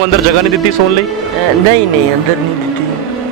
ਅੰਦਰ ਜਗ੍ਹਾ ਨਹੀਂ ਦਿੱਤੀ ਸੌਣ ਲਈ ਅਹ ਨਹੀਂ ਨਹੀਂ ਅੰਦਰ ਨਹੀਂ ਦਿੱਤੀ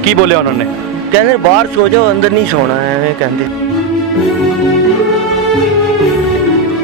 ਕੀ ਬੋਲਿਆ ਉਹਨਾਂ ਨੇ ਕਹਿੰਦੇ ਬਾਹਰ ਸੋ ਜਾਓ ਅੰਦਰ ਨਹੀਂ ਸੋਣਾ ਐਵੇਂ ਕਹਿੰਦੇ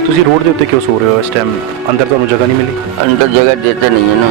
ਤੁਸੀਂ ਰੋਡ ਦੇ ਉੱਤੇ ਕਿਉਂ ਸੋ ਰਹੇ ਹੋ ਇਸ ਟਾਈਮ ਅੰਦਰ ਤੁਹਾਨੂੰ ਜਗ੍ਹਾ ਨਹੀਂ ਮਿਲੀ अंदर जगह देते नहीं है ना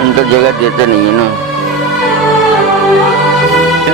अंदर जगह देते नहीं है ना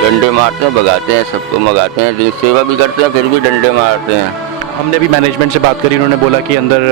डंडे मारते हैं भगाते हैं सबको भगाते हैं जिन सेवा भी करते हैं फिर भी डंडे मारते हैं हमने भी मैनेजमेंट से बात करी उन्होंने बोला कि अंदर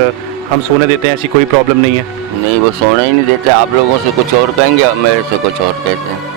हम सोने देते हैं ऐसी कोई प्रॉब्लम नहीं है नहीं वो सोने ही नहीं देते आप लोगों से कुछ और कहेंगे और मेरे से कुछ और कहते हैं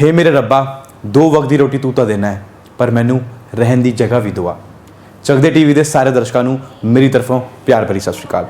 ਹੇ ਮੇਰੇ ਰੱਬਾ ਦੋ ਵਕਤ ਦੀ ਰੋਟੀ ਤੂੰ ਤਾਂ ਦੇਣਾ ਹੈ ਪਰ ਮੈਨੂੰ ਰਹਿਣ ਦੀ ਜਗ੍ਹਾ ਵੀ ਦੁਆ ਚਗਦੇ ਟੀਵੀ ਦੇ ਸਾਰੇ ਦਰਸ਼ਕਾਂ ਨੂੰ ਮੇਰੀ ਤਰਫੋਂ ਪਿਆਰ ਭਰੀ ਸਤਿ ਸ਼੍ਰੀ ਅਕਾਲ।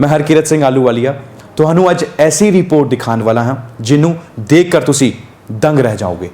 ਮੈਂ ਹਰਕੀਰਤ ਸਿੰਘ ਆਲੂ ਵਾਲੀਆ ਤੁਹਾਨੂੰ ਅੱਜ ਐਸੀ ਰਿਪੋਰਟ ਦਿਖਾਉਣ ਵਾਲਾ ਹਾਂ, ਜਿਹਨੂੰ ਦੇਖ ਕਰ ਤੁਸੀਂ ਦੰਗ ਰਹਿ ਜਾਓਗੇ।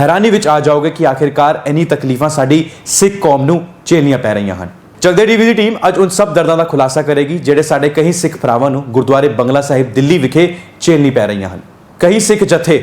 ਹੈਰਾਨੀ ਵਿੱਚ ਆ ਜਾਓਗੇ ਕਿ ਆਖਿਰਕਾਰ ਇੰਨੀ ਤਕਲੀਫਾਂ ਸਾਡੀ ਸਿੱਖ ਕੌਮ ਨੂੰ ਝੇਲਣੀਆਂ ਪੈ ਰਹੀਆਂ ਹਨ। ਚਗਦੇ ਟੀਵੀ ਦੀ ਟੀਮ ਅੱਜ ਉਨ ਸਭ ਦਰਦਾਂ ਦਾ ਖੁਲਾਸਾ ਕਰੇਗੀ, ਜਿਹੜੇ ਸਾਡੇ ਕਈ ਸਿੱਖ ਭਰਾਵਾਂ ਨੂੰ ਗੁਰਦੁਆਰੇ ਬੰਗਲਾ ਸਾਹਿਬ ਦਿੱਲੀ ਵਿਖੇ ਝੇਲਣੀ ਪੈ ਰਹੀਆਂ ਹਨ। ਕਈ ਸਿੱਖ ਜਥੇ,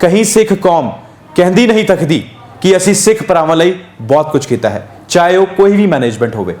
ਕਈ ਸਿੱਖ ਕੌਮ ਕਹਿੰਦੀ ਨਹੀਂ ਤੱਕਦੀ ਕਿ ਅਸੀਂ ਸਿੱਖ ਭਰਾਵਾਂ ਲਈ ਬਹੁਤ ਕੁਝ ਕੀਤਾ ਹੈ। ਚਾਹੇ ਉਹ ਕੋਈ ਵੀ ਮੈਨੇਜਮੈਂਟ ਹੋਵੇ,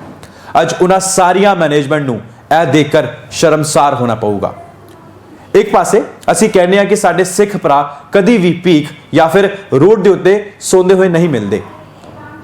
ਅੱਜ ਉਹਨਾਂ ਸਾਰੀਆਂ ਮੈਨੇਜਮੈਂਟ ਨੂੰ ਇਹ ਦੇਖ ਦੇਖकर ਸ਼ਰਮਸਾਰ ਹੋਣਾ ਪਊਗਾ। ਇੱਕ ਪਾਸੇ ਅਸੀਂ ਕਹਿੰਦੇ ਹਾਂ ਕਿ ਸਾਡੇ ਸਿੱਖ ਭਰਾ ਕਦੀ ਵੀ ਭੀਖ ਜਾਂ ਫਿਰ ਰੋਡ ਦੇ ਉੱਤੇ ਸੌਂਦੇ ਹੋਏ ਨਹੀਂ ਮਿਲਦੇ,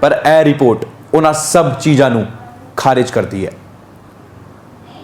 ਪਰ ਇਹ ਰਿਪੋਰਟ ਉਹਨਾਂ ਸਭ ਚੀਜ਼ਾਂ ਨੂੰ ਖਾਰਿਜ ਕਰਦੀ ਹੈ।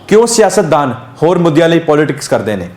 ਕਿਉਂ ਸਿਆਸਤਦਾਨ ਹੋਰ ਮੁੱਦਿਆਂ ਲਈ ਪੋਲਿਟਿਕਸ ਕਰਦੇ ਨੇ?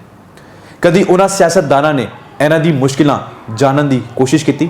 ਕਦੀ ਉਹਨਾਂ ਸਿਆਸਤਦਾਨਾਂ ਨੇ ਇਹਨਾਂ ਦੀ ਮੁਸ਼ਕਿਲਾਂ ਜਾਣਨ ਦੀ ਕੋਸ਼ਿਸ਼ ਕੀਤੀ?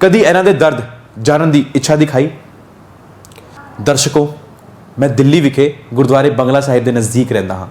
ਕਦੀ ਇਹਨਾਂ ਦੇ ਦਰਦ ਜਾਣਨ ਦੀ ਇੱਛਾ ਦਿਖਾਈ? ਦਰਸ਼ਕੋ, ਮੈਂ ਦਿੱਲੀ ਵਿਖੇ ਗੁਰਦੁਆਰੇ ਬੰਗਲਾ ਸਾਹਿਬ ਦੇ ਨਜ਼ਦੀਕ ਰਹਿੰਦਾ ਹਾਂ।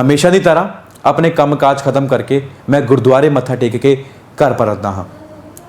ਹਮੇਸ਼ਾ ਦੀ ਤਰ੍ਹਾਂ ਆਪਣੇ ਕੰਮਕਾਜ ਖਤਮ ਕਰਕੇ ਮੈਂ ਗੁਰਦੁਆਰੇ ਮੱਥਾ ਟੇਕ ਕੇ ਘਰ ਪਰਤਦਾ ਹਾਂ।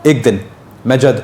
ਇੱਕ ਦਿਨ ਮੈਂ ਜਦ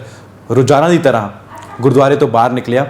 ਰੋਜ਼ਾਨਾ ਦੀ ਤਰ੍ਹਾਂ ਗੁਰਦੁਆਰੇ ਤੋਂ ਬਾਹਰ ਨਿਕਲਿਆ,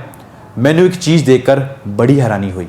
ਮੈਨੂੰ ਇੱਕ ਚੀਜ਼ ਦੇਖ ਦੇਖकर ਬੜੀ ਹੈਰਾਨੀ ਹੋਈ।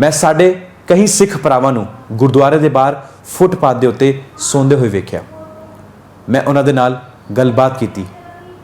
ਮੈਂ ਸਾਡੇ ਕਈ ਸਿੱਖ ਭਰਾਵਾਂ ਨੂੰ ਗੁਰਦੁਆਰੇ ਦੇ ਬਾਹਰ ਫੁੱਟਪਾਥ ਦੇ ਉੱਤੇ ਸੌਂਦੇ ਹੋਏ ਵੇਖਿਆ। ਮੈਂ ਉਹਨਾਂ ਦੇ ਨਾਲ ਗੱਲਬਾਤ ਕੀਤੀ,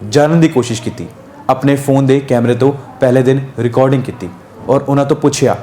ਜਾਣਨ ਦੀ ਕੋਸ਼ਿਸ਼ ਕੀਤੀ। ਆਪਣੇ ਫੋਨ ਦੇ ਕੈਮਰੇ ਤੋਂ ਪਹਿਲੇ ਦਿਨ ਰਿਕਾਰਡਿੰਗ ਕੀਤੀ ਔਰ ਉਹਨਾਂ ਤੋਂ ਪੁੱਛਿਆ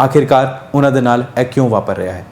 ਆਖਿਰਕਾਰ ਉਹਨਾਂ ਦੇ ਨਾਲ ਇਹ ਕਿਉਂ ਵਾਪਰ ਰਿਹਾ ਹੈ?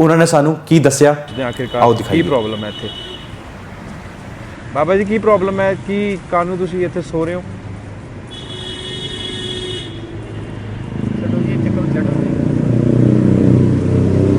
ਉਹਨਾਂ ਨੇ ਸਾਨੂੰ ਕੀ ਦੱਸਿਆ? ਆਓ ਆਖਿਰਕਾਰ ਦਿਖਾਈਏ। ਕੀ ਪ੍ਰੋਬਲਮ ਹੈ ਇੱਥੇ? ਬਾਬਾ ਜੀ ਕੀ ਪ੍ਰੋਬਲਮ ਹੈ? ਕੀ ਕਾਨੂੰ ਤੁਸੀਂ ਇੱਥੇ ਸੋ ਰਹੇ ਹੋ?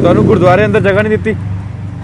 ਤੁਹਾਨੂੰ ਗੁਰਦੁਆਰੇ ਅੰਦਰ ਜਗ੍ਹਾ ਨਹੀਂ ਦਿੱਤੀ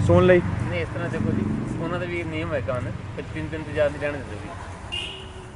ਸੌਣ ਲਈ? ਨਹੀਂ ਇਸ ਤਰ੍ਹਾਂ ਦੇਖੋ ਜੀ ਉਹਨਾਂ ਦਾ ਵੀ ਨਿਯਮ ਹੈ ਕਾਨ ਕਿ ਤਿੰਨ ਦਿਨ ਤੋਂ ਜ਼ਿਆਦਾ ਨਹੀਂ ਰਹਿਣ ਦਿੰਦੇ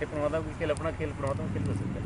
ਇਹ ਪਰਮਾਤਮਾ ਕੋਈ ਖੇਲ ਆਪਣਾ ਖੇਲ ਪਰਮਾਤਮਾ ਖੇਲ ਹੋ ਸਕਦਾ।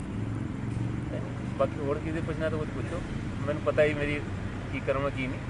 ਹੈ? ਬਾਕੀ ਹੋਰ ਕਿਸੇ ਪੁੱਛਣਾ ਤਾਂ ਉਹ ਪੁੱਛੋ। ਮੈਨੂੰ ਪਤਾ ਹੀ ਮੇਰੀ ਕੀ ਕਰਮ ਹੈ ਕੀ ਨਹੀਂ।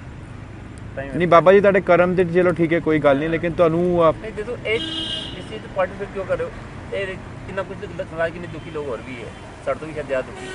ਤਾਂ ਨਹੀਂ ਬਾਬਾ ਜੀ ਤੁਹਾਡੇ ਕਰਮ ਤੇ ਚਲੋ ਠੀਕ ਹੈ ਕੋਈ ਗੱਲ ਨਹੀਂ ਲੇਕਿਨ ਤੁਹਾਨੂੰ ਨਹੀਂ ਦੇਖੋ ਇਹ ਇਸ ਚੀਜ਼ ਤੋਂ ਪਾਰਟਿਸਿਪੇਟ ਕਿਉਂ ਕਰ ਰਹੇ ਹੋ? ਇਹ ਕਿੰਨਾ ਕੁਝ ਸਮਾਜ ਕਿੰਨੇ ਦੁਖੀ ਲੋਕ ਹੋਰ ਵੀ ਹੈ। ਸਾਡੇ ਤੋਂ ਵੀ ਸ਼ਾਇਦ ਜ਼ਿਆਦਾ ਦੁਖੀ।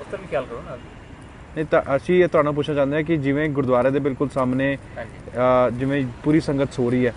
ਉਸ ਤਰ੍ਹਾਂ ਵੀ ਖਿਆਲ ਕਰੋ ਨਾ। ਨਹੀਂ ਤਾਂ ਅਸੀਂ ਇਹ ਤੁਹਾਨੂੰ ਪੁੱਛਣਾ ਚਾਹੁੰਦੇ ਹਾਂ ਕਿ ਜਿਵੇਂ ਗੁਰਦੁਆਰੇ ਦੇ ਬਿਲਕੁਲ ਸਾਹਮਣੇ ਜਿਵੇਂ ਪੂਰੀ ਸੰਗਤ ਸੋ ਰਹੀ ਹੈ।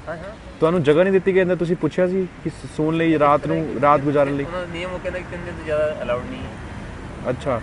ਤੁਹਾਨੂੰ ਜਗ੍ਹਾ ਨਹੀਂ ਦਿੱਤੀ ਗਈ ਅੰਦਰ ਤੁਸੀਂ ਪੁੱਛਿਆ ਸੀ ਕਿ ਸੌਣ ਲਈ ਰਾਤ ਨੂੰ ਰਾਤ ਗੁਜ਼ਾਰਨ ਲਈ? ਨਿਯਮ ਉਹ ਕਹਿੰਦਾ ਕਿ ਤਿੰਨ ਦਿਨ ਤੋਂ ਜ਼ਿਆਦਾ ਅਲਾਉਡ ਨਹੀਂ ਹੈ। ਅੱਛਾ।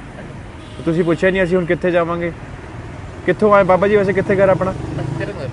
ਤੁਸੀਂ ਪੁੱਛਿਆ ਨਹੀਂ ਅਸੀਂ ਹੁਣ ਕਿੱਥੇ ਜਾਵਾਂਗੇ? ਕਿੱਥੋਂ ਆਏ? ਬਾਬਾ ਜੀ ਵੈਸੇ ਕਿੱਥੇ ਘਰ ਆਪਣਾ? ਤੇਰੇ ਮਗਰ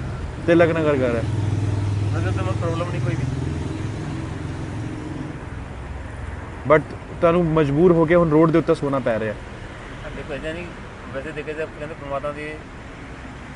ਤਿਲਕ ਨਗਰ ਘਰ ਹੈ। ਮਤਲਬ ਤਾਂ ਪ੍ਰੋਬਲਮ ਨਹੀਂ ਕੋਈ ਵੀ। ਬਟ ਤੁਹਾਨੂੰ ਮਜਬੂਰ ਹੋ ਕੇ ਹੁਣ ਰੋਡ ਦੇ ਉੱਤੇ ਸੋਣਾ ਪੈ ਰਿਹਾ। ਹਾਂ, ਦੇਖੋ ਨਹੀਂ। ਵੈਸੇ ਦੇਖਿਆ ਜਾਏ ਕਹਿੰਦੇ ਪ੍ਰਮਾਤਮਾ ਦੀ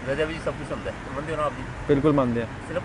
ਰਜ਼ਾ ਵਿੱਚ ਸਭ ਕੁਝ ਹੁੰਦਾ ਹੈ। ਮੰਨਦੇ ਹੋ ਨਾ ਆਪ ਜੀ? ਬਿਲਕੁਲ ਮੰਨਦੇ ਆ। ਸਿਰਫ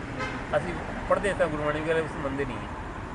ਅਸੀਂ ਪੜ੍ਹਦੇ ਤਾਂ ਗੁਰਬਾਣੀ ਵਗੈरह ਉਸ ਮੰਨਦੇ ਨਹੀਂ ਹੈ।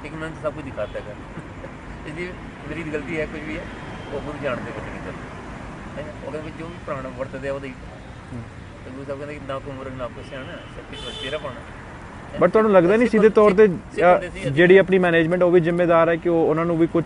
ਲੇਕਿਨ ਮੈਂ ਤਾਂ ਸਭ ਕੁਝ ਦਿਖਾਤਾ ਹੈ ਇਸ ਦੀ ਮੇਰੀ ਗਲਤੀ ਹੈ ਕੁਝ ਵੀ ਹੈ ਉਹ ਗੁਰੂ ਜਾਣਦੇ ਕੁਝ ਨਹੀਂ ਕਰਦੇ? ਉਹ ਕਹਿੰਦੇ ਵੀ ਜੋ ਵੀ ਪ੍ਰਾਣ ਵਰਤਦੇ ਆ ਉਹਦੇ ਤੇ ਗੁਰੂ ਸਾਹਿਬ ਕਹਿੰਦੇ ਕਿ ਨਾ ਕੋ ਮੁਰਗ ਨਾ ਕੋ ਸਿਆਣਾ ਸਭ ਕੁਝ ਤੇਰਾ ਪਾਣਾ ਬਟ ਤੁਹਾਨੂੰ ਲੱਗਦਾ ਨਹੀਂ ਸਿੱਧੇ ਤੌਰ ਤੇ। ਜਿਹੜੀ ਆਪਣੀ ਮੈਨੇਜਮੈਂਟ ਉਹ ਵੀ ਜ਼ਿੰਮੇਦਾਰ ਹੈ ਕਿ ਉਹ ਉਹਨਾਂ ਨੂੰ ਵੀ ਕੁਝ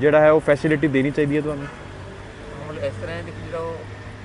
ਜਿਹੜਾ ਹੈ ਉਹ ਫੈਸਿਲਿਟੀ ਦੇਣੀ ਚਾਹੀਦੀ ਹੈ ਤੁਹਾਨੂੰ? ਮਤਲਬ ਇਸ ਤਰ੍ਹਾਂ ਹੈ ਕਿ ਜਿਹੜਾ ਉਹ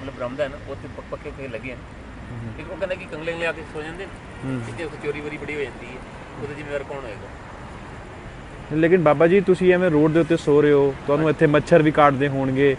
ਮਤਲਬ ਬ੍ਰਹਮਦਾ ਨਾ ਪ- ਪੱਕੇ ਪੱਕੇ ਲੱਗੇ ਹਨ ਇੱਕ ਉਹ ਕਹਿੰਦਾ ਕਿ ਕੰਗਲੇ ਲੈ ਕੇ ਸੋ ਜਾਂਦੇ ਨੇ। ਤੇ ਜੇ ਉੱਥੇ ਚੋਰੀ ਵਰੀ ਬੜੀ ਹੋ ਜਾਂਦੀ ਹੈ। ਉਹਦੇ ਜ਼ਿੰਮੇਵਾਰ ਕੌਣ ਹੋਏਗਾ? ਲੇਕਿਨ ਬਾਬਾ ਜੀ ਤੁਸੀਂ ਐਵੇਂ ਰੋਡ ਦੇ ਉੱਤੇ ਸੋ ਰਹੇ ਹੋ। ਤੁਹਾਨੂੰ ਇੱਥੇ ਮੱਛਰ ਵੀ ਕਾਟਦੇ ਹੋਣਗੇ।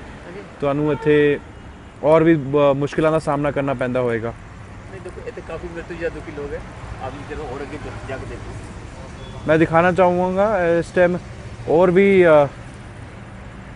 ਤੁਹਾਨੂੰ ਇੱਥੇ ਔਰ ਵੀ ਮੁਸ਼ਕਿਲਾਂ ਦਾ ਸਾਹਮਣਾ ਕਰਨਾ ਪੈਂਦਾ ਹੋਏਗਾ। ਨਹੀਂ ਦੇਖੋ ਇੱਥੇ ਕਾਫੀ ਮੇਰੇ ਤੋਂ ਜ਼ਿਆਦਾ ਦੁਖੀ ਲੋਕ ਹੈ। ਆਪ ਜੀ ਜਦੋਂ ਹੋਰ ਅੱਗੇ ਜਾ ਕੇ ਦੇਖੋ। ਮੈਂ ਦਿਖਾਣਾ ਚਾਹੂੰਗਾ ਇਸ ਟਾਈਮ ਔਰ ਵੀ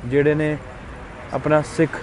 ਜਿਹੜੇ ਨੇ ਆਪਣਾ ਸਿੱਖ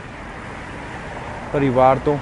ਪਰਿਵਾਰ ਤੋਂ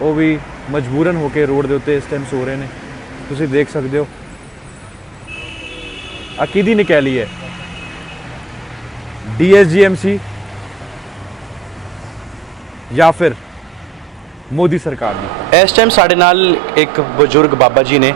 ਉਹ ਵੀ ਮਜਬੂਰਨ ਹੋ ਕੇ ਰੋਡ ਦੇ ਉੱਤੇ ਇਸ ਟਾਈਮ ਸੋ ਰਹੇ ਨੇ। ਤੁਸੀਂ ਦੇਖ ਸਕਦੇ ਹੋ। ਆ ਕਿਹਦੀ ਨਿਕਲੀ ਹੈ। ਡੀਐਸਜੀਐਮਸੀ ਜਾਂ ਫਿਰ ਮੋਦੀ ਸਰਕਾਰ ਦੀ। ਇਸ ਟਾਈਮ ਸਾਡੇ ਨਾਲ ਇੱਕ ਬਜ਼ੁਰਗ ਬਾਬਾ ਜੀ ਨੇ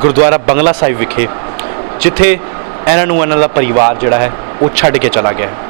ਗੁਰਦੁਆਰਾ ਬੰਗਲਾ ਸਾਹਿਬ ਵਿਖੇ, ਜਿੱਥੇ ਇਹਨਾਂ ਨੂੰ ਇਹਨਾਂ ਦਾ ਪਰਿਵਾਰ ਜਿਹੜਾ ਹੈ, ਉਹ ਛੱਡ ਕੇ ਚਲਾ ਗਿਆ ਹੈ।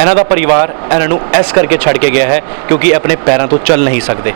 ਇਹਨਾਂ ਦਾ ਪਰਿਵਾਰ ਇਹਨਾਂ ਨੂੰ ਇਸ ਕਰਕੇ ਛੱਡ ਕੇ ਗਿਆ ਹੈ ਕਿਉਂਕਿ ਆਪਣੇ ਪੈਰਾਂ ਤੋਂ ਚੱਲ ਨਹੀਂ ਸਕਦੇ।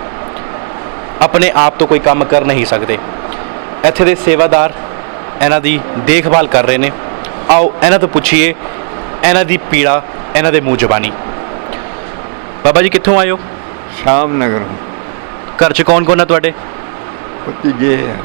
ਆਪਣੇ ਆਪ ਤੋਂ ਕੋਈ ਕੰਮ ਕਰ ਨਹੀਂ ਸਕਦੇ। ਇੱਥੇ ਦੇ ਸੇਵਾਦਾਰ ਇਹਨਾਂ ਦੀ ਦੇਖਭਾਲ ਕਰ ਰਹੇ ਨੇ। ਆਓ ਇਹਨਾਂ ਤੋਂ ਪੁੱਛੀਏ ਇਹਨਾਂ ਦੀ ਪੀੜਾ ਇਹਨਾਂ ਦੇ ਮੂੰਹ ਜ਼ਬਾਨੀ। ਬਾਬਾ ਜੀ ਕਿੱਥੋਂ ਹੋ? ਸ਼ਾਮ ਨਗਰ ਘਰ 'ਚ ਕੌਣ ਕੌਣ ਹੈ ਤੁਹਾਡੇ? ਭਤੀਜੇ ਆ।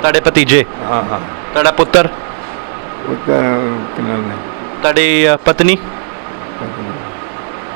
ਤੁਹਾਡੇ ਭਤੀਜੇ? ਹਾਂ ਹਾਂ। ਤੁਹਾਡਾ ਪੁੱਤਰ? ਉੱਤਰ ਕਿਨਾਂ ਨੇ? ਤੁਹਾਡੀ ਅ, ਪਤਨੀ?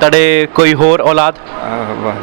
ਤੁਹਾਡੇ ਕੋਈ ਹੋਰ ਔਲਾਦ? ਆਹ ਵਾ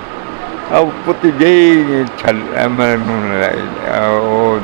ਆ ਭਤੀਜੇ ਹੀ ਛੱਡ ਮੈਨੂੰ ਲੈ ਆ, ਉਹ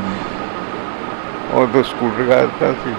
ਉਹ ਤਾਂ ਸਕੂਟਰ ਕਰਤਾ ਸੀ।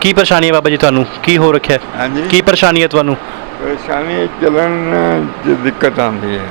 ਕੀ ਪਰੇਸ਼ਾਨੀ ਹੈ ਬਾਬਾ ਜੀ ਤੁਹਾਨੂੰ? ਕੀ ਹੋ ਰੱਖਿਆ? ਹੈ? ਹਾਂਜੀ? ਕੀ ਪਰੇਸ਼ਾਨੀ ਹੈ ਤੁਹਾਨੂੰ? ਪਰੇਸ਼ਾਨੀ ਚੱਲਣ 'ਚ ਦਿੱਕਤ ਆਉਂਦੀ ਹੈ।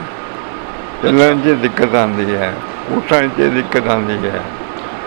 ਚੱਲਣ 'ਚ ਦਿੱਕਤ ਆਉਂਦੀ ਹੈ। ਉੱਠਣ 'ਚ ਦਿੱਕਤ ਆਉਂਦੀ ਹੈ।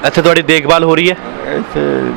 ਇੱਥੇ ਤੁਹਾਡੀ ਦੇਖਭਾਲ ਹੋ ਰਹੀ ਹੈ? ਇੱਥੇ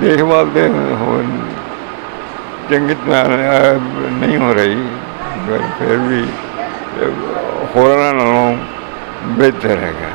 ਦੇਖਭਾਲ ਦੇ ਹੋ ਚੰਗੀ ਤਰ੍ਹਾਂ ਅਹ, ਨਹੀਂ ਹੋ ਰਹੀ ਪਰ ਫਿਰ ਵੀ ਅਹ, ਹੋਰਾਂ ਨਾਲੋਂ ਬਿਹਤਰ ਹੈਗਾ।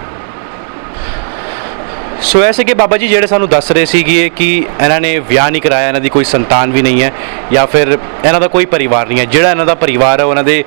ਸੋ ਐਸੇ ਕਿ ਬਾਬਾ ਜੀ ਜਿਹੜੇ ਸਾਨੂੰ ਦੱਸ ਰਹੇ ਸੀਗੇ ਕਿ ਇਹਨਾਂ ਨੇ ਵਿਆਹ ਨਹੀਂ ਕਰਾਇਆ ਇਹਨਾਂ ਦੀ ਕੋਈ ਸੰਤਾਨ ਵੀ ਨਹੀਂ ਹੈ ਜਾਂ ਫਿਰ ਇਹਨਾਂ ਦਾ ਕੋਈ ਪਰਿਵਾਰ ਨਹੀਂ ਹੈ। ਜਿਹੜਾ ਇਹਨਾਂ ਦਾ ਪਰਿਵਾਰ ਹੈ ਉਹਨਾਂ ਦੇ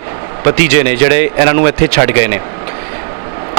ਭਤੀਜੇ ਨੇ ਜਿਹੜੇ ਇਹਨਾਂ ਨੂੰ ਇੱਥੇ ਛੱਡ ਗਏ ਨੇ।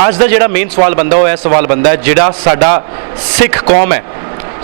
ਅੱਜ ਦਾ ਜਿਹੜਾ ਮੇਨ ਸਵਾਲ ਬੰਦਾ ਉਹ ਇਹ ਸਵਾਲ ਬੰਦਾ ਜਿਹੜਾ ਸਾਡਾ ਸਿੱਖ ਕੌਮ ਹੈ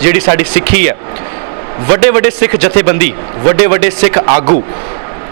ਜਿਹੜੀ ਸਾਡੀ ਸਿੱਖੀ ਹੈ ਵੱਡੇ ਵੱਡੇ ਸਿੱਖ ਜਥੇਬੰਦੀ ਵੱਡੇ ਵੱਡੇ ਸਿੱਖ ਆਗੂ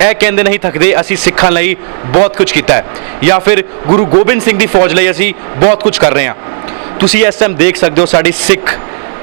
ਇਹ ਕਹਿੰਦੇ ਨਹੀਂ ਥੱਕਦੇ ਅਸੀਂ ਸਿੱਖਾਂ ਲਈ ਬਹੁਤ ਕੁਝ ਕੀਤਾ ਹੈ। ਜਾਂ ਫਿਰ ਗੁਰੂ ਗੋਬਿੰਦ ਸਿੰਘ ਦੀ ਫੌਜ ਲਈ ਅਸੀਂ ਬਹੁਤ ਕੁਝ ਕਰ ਰਹੇ ਹਾਂ। ਤੁਸੀਂ ਇਸ ਟਾਈਮ ਦੇਖ ਸਕਦੇ ਹੋ ਸਾਡੀ ਸਿੱਖ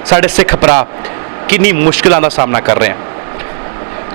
ਸਾਡੇ ਸਿੱਖ ਭਰਾ ਕਿੰਨੀ ਮੁਸ਼ਕਲਾਂ ਦਾ ਸਾਹਮਣਾ ਕਰ ਰਹੇ ਹਨ।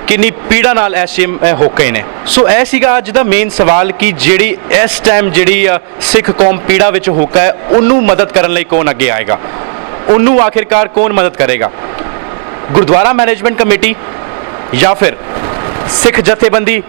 ਕਿੰਨੀ ਪੀੜਾ ਨਾਲ ਐਸੇ ਹੋ ਗਏ ਨੇ। ਸੋ ਇਹ ਸੀਗਾ ਅੱਜ ਦਾ ਮੇਨ ਸਵਾਲ ਕਿ ਜਿਹੜੀ ਇਸ ਟਾਈਮ ਜਿਹੜੀ ਅ, ਸਿੱਖ ਕੌਮ ਪੀੜਾ ਵਿੱਚ ਹੋਕਾ ਹੈ ਉਹਨੂੰ ਮਦਦ ਕਰਨ ਲਈ ਕੌਣ ਅੱਗੇ ਆਏਗਾ? ਉਹਨੂੰ ਆਖਿਰਕਾਰ ਕੌਣ ਮਦਦ ਕਰੇਗਾ? ਗੁਰਦੁਆਰਾ ਮੈਨੇਜਮੈਂਟ ਕਮੇਟੀ ਜਾਂ ਫਿਰ ਸਿੱਖ ਜਥੇਬੰਦੀ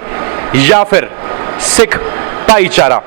ਜਾਂ ਫਿਰ ਸਿੱਖ ਭਾਈਚਾਰਾ।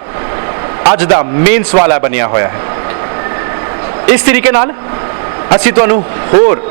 ਅੱਜ ਦਾ ਮੇਨ ਸਵਾਲ ਹੈ ਬਣਿਆ ਹੋਇਆ ਹੈ। ਇਸ ਤਰੀਕੇ ਨਾਲ ਅਸੀਂ ਤੁਹਾਨੂੰ ਹੋਰ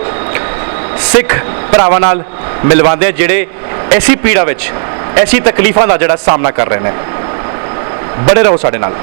ਸਿੱਖ ਭਰਾਵਾਂ ਨਾਲ ਮਿਲਵਾਉਂਦੇ ਹਾਂ ਜਿਹੜੇ ਐਸੀ ਪੀੜਾ ਵਿੱਚ ਐਸੀ ਤਕਲੀਫਾਂ ਦਾ ਜਿਹੜਾ ਸਾਹਮਣਾ ਕਰ ਰਹੇ ਨੇ। ਬੜੇ ਰਹੋ ਸਾਡੇ ਨਾਲ।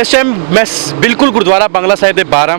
ਇਸ ਟਾਈਮ ਮੈਂ ਬਿਲਕੁਲ ਗੁਰਦੁਆਰਾ ਬੰਗਲਾ ਸਾਹਿਬ ਦੇ ਬਾਹਰ ਹਾਂ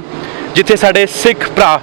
ਜਿੱਥੇ ਸਾਡੇ ਸਿੱਖ ਭਰਾ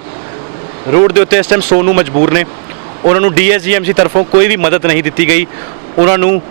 ਰੋਡ ਦੇ ਉੱਤੇ ਇਸ ਟਾਈਮ ਸੌਣ ਨੂੰ ਮਜਬੂਰ ਨੇ। ਉਹਨਾਂ ਨੂੰ ਡੀਐਸਜੀਐਮਸੀ ਤਰਫੋਂ ਕੋਈ ਵੀ ਮਦਦ ਨਹੀਂ ਦਿੱਤੀ ਗਈ। ਉਹਨਾਂ ਨੂੰ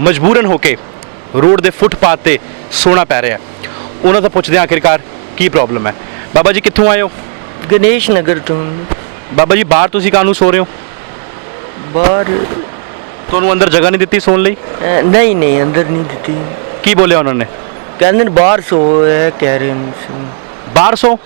ਮਜਬੂਰਨ ਹੋ ਕੇ ਰੋਡ ਦੇ ਫੁੱਟਪਾਥ ਤੇ ਸੋਣਾ ਪੈ ਰਿਹਾ। ਉਹਨਾਂ ਤੋਂ ਪੁੱਛਦੇ ਹਾਂ ਆਖਿਰਕਾਰ ਕੀ ਪ੍ਰੋਬਲਮ ਹੈ। ਬਾਬਾ ਜੀ ਕਿੱਥੋਂ ਆਏ ਹੋ? ਗਣੇਸ਼ ਨਗਰ ਤੋਂ। ਬਾਬਾ ਜੀ ਬਾਹਰ ਤੁਸੀਂ ਕਾਹਨੂੰ ਸੋ ਰਹੇ ਹੋ? ਬਾਹਰ ਤੁਹਾਨੂੰ ਅੰਦਰ ਜਗ੍ਹਾ ਨਹੀਂ ਦਿੱਤੀ ਸੌਣ ਲਈ? ਅਹ, ਨਹੀਂ ਨਹੀਂ ਅੰਦਰ ਨਹੀਂ ਦਿੱਤੀ। ਕੀ ਬੋਲਿਆ ਉਹਨਾਂ ਨੇ? ਕਹਿੰਦੇ ਨੇ ਬਾਹਰ ਸੋ ਹੈ ਕਹਿ ਰਹੇ ਨੇ। ਬਾਹਰ ਸੋ?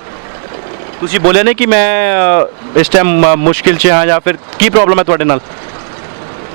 ਤੁਸੀਂ ਬੋਲਿਆ ਨੇ ਕਿ ਮੈਂ ਇਸ ਟਾਈਮ ਮੁਸ਼ਕਿਲ 'ਚ ਹਾਂ ਜਾਂ ਫਿਰ ਕੀ ਪ੍ਰੋਬਲਮ ਹੈ ਤੁਹਾਡੇ ਨਾਲ?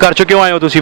ਘਰ 'ਚੋਂ ਕਿਉਂ ਆਏ ਹੋ ਤੁਸੀਂ?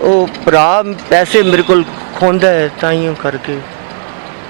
ਉਹ ਭਰਾ ਪੈਸੇ ਮੇਰੇ ਕੋਲ ਖੋਂਦਾ ਹੈ ਤਾਂ ਹੀ ਉਹ ਕਰਕੇ।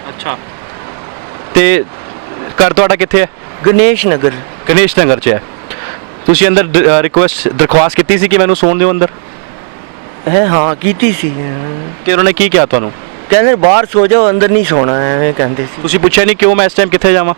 ਅੱਛਾ। ਤੇ ਘਰ ਤੁਹਾਡਾ ਕਿੱਥੇ ਹੈ? ਗਣੇਸ਼ ਨਗਰ। ਗਣੇਸ਼ ਨਗਰ 'ਚ ਹੈ। ਤੁਸੀਂ ਅੰਦਰ ਰਿਕੁਐਸਟ ਦਰਖਾਸਤ ਕੀਤੀ ਸੀ ਕਿ ਮੈਨੂੰ ਸੌਣ ਦਿਓ ਅੰਦਰ? ਹੈ ਹਾਂ ਕੀਤੀ ਸੀ। ਹਾਂ। ਕਿ ਉਹਨਾਂ ਨੇ ਕੀ ਕਿਹਾ ਤੁਹਾਨੂੰ? ਕਹਿੰਦੇ ਬਾਹਰ ਸੋ ਜਾਓ ਅੰਦਰ ਨਹੀਂ ਸੋਣਾ ਐਵੇਂ ਕਹਿੰਦੇ ਸੀ। ਤੁਸੀਂ ਪੁੱਛਿਆ ਨਹੀਂ ਕਿਉਂ ਮੈਂ ਇਸ ਟਾਈਮ ਕਿੱਥੇ ਜਾਵਾਂ?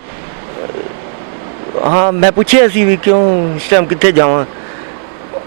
ਹਾਂ, ਮੈਂ ਪੁੱਛਿਆ ਸੀ ਵੀ ਕਿਉਂ ਇਸ ਟਾਈਮ ਕਿੱਥੇ ਜਾਵਾਂ?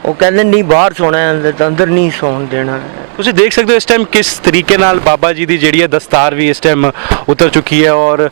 ਉਹ ਕਹਿੰਦੇ, ਨਹੀਂ, ਬਾਹਰ ਸੌਣਾ ਹੈ, ਅੰਦਰ ਨਹੀਂ ਸੌਣ ਦੇਣਾ। ਤੁਸੀਂ ਦੇਖ ਸਕਦੇ ਹੋ ਇਸ ਟਾਈਮ ਕਿਸ ਤਰੀਕੇ ਨਾਲ ਬਾਬਾ ਜੀ ਦੀ ਜਿਹੜੀ ਹੈ ਦਸਤਾਰ ਵੀ ਇਸ ਟਾਈਮ ਉਤਰ ਚੁੱਕੀ ਹੈ ਔਰ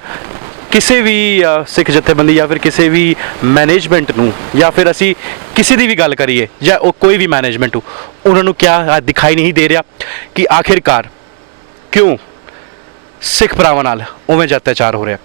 ਕਿਸੇ ਵੀ ਸਿੱਖ ਜਥੇਬੰਦੀ ਜਾਂ ਫਿਰ ਕਿਸੇ ਵੀ ਮੈਨੇਜਮੈਂਟ ਨੂੰ ਜਾਂ ਫਿਰ ਅਸੀਂ ਕਿਸੇ ਦੀ ਵੀ ਗੱਲ ਕਰੀਏ ਜਾਂ ਉਹ ਕੋਈ ਵੀ ਮੈਨੇਜਮੈਂਟ ਹੋ ਉਹਨਾਂ ਨੂੰ ਕਿਆ ਦਿਖਾਈ ਨਹੀਂ ਦੇ ਰਿਹਾ ਕਿ ਆਖਿਰਕਾਰ ਕਿਉਂ ਸਿੱਖ ਭਰਾਵਾਂ ਨਾਲ ਉਵੇਂ ਜਿਹਾ ਅਤਿਆਚਾਰ ਹੋ ਰਿਹਾ।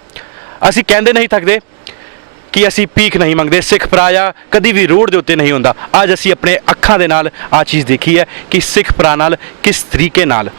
ਅਸੀਂ ਕਹਿੰਦੇ ਨਹੀਂ ਥੱਕਦੇ ਕਿ ਅਸੀਂ ਭੀਖ ਨਹੀਂ ਮੰਗਦੇ ਸਿੱਖ ਜਾਂ ਕਦੀ ਵੀ ਰੋਡ ਦੇ ਉੱਤੇ ਨਹੀਂ ਹੁੰਦਾ। ਅੱਜ ਅਸੀਂ ਆਪਣੇ ਅੱਖਾਂ ਦੇ ਨਾਲ ਆ ਚੀਜ਼ ਦੇਖੀ ਹੈ ਕਿ ਸਿੱਖ ਭਰਾ ਨਾਲ ਕਿਸ ਤਰੀਕੇ ਨਾਲ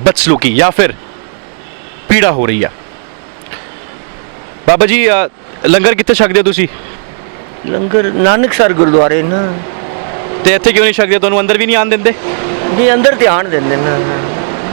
ਬਦਸਲੂਕੀ ਜਾਂ ਫਿਰ ਪੀੜਾ ਹੋ ਰਹੀ ਆ। ਬਾਬਾ ਜੀ ਲੰਗਰ ਕਿੱਥੇ ਛਕਦੇ ਹੋ ਤੁਸੀਂ? ਲੰਗਰ ਨਾਨਕਸਰ ਗੁਰਦੁਆਰੇ ਨਾ। ਤੇ ਇੱਥੇ ਕਿਉਂ ਨਹੀਂ ਛਕਦੇ? ਤੁਹਾਨੂੰ ਅੰਦਰ ਵੀ ਨਹੀਂ ਆਣ ਦਿੰਦੇ? ਵੀ ਅੰਦਰ ਧਿਆਨ ਦਿੰਦੇ ਨਾ।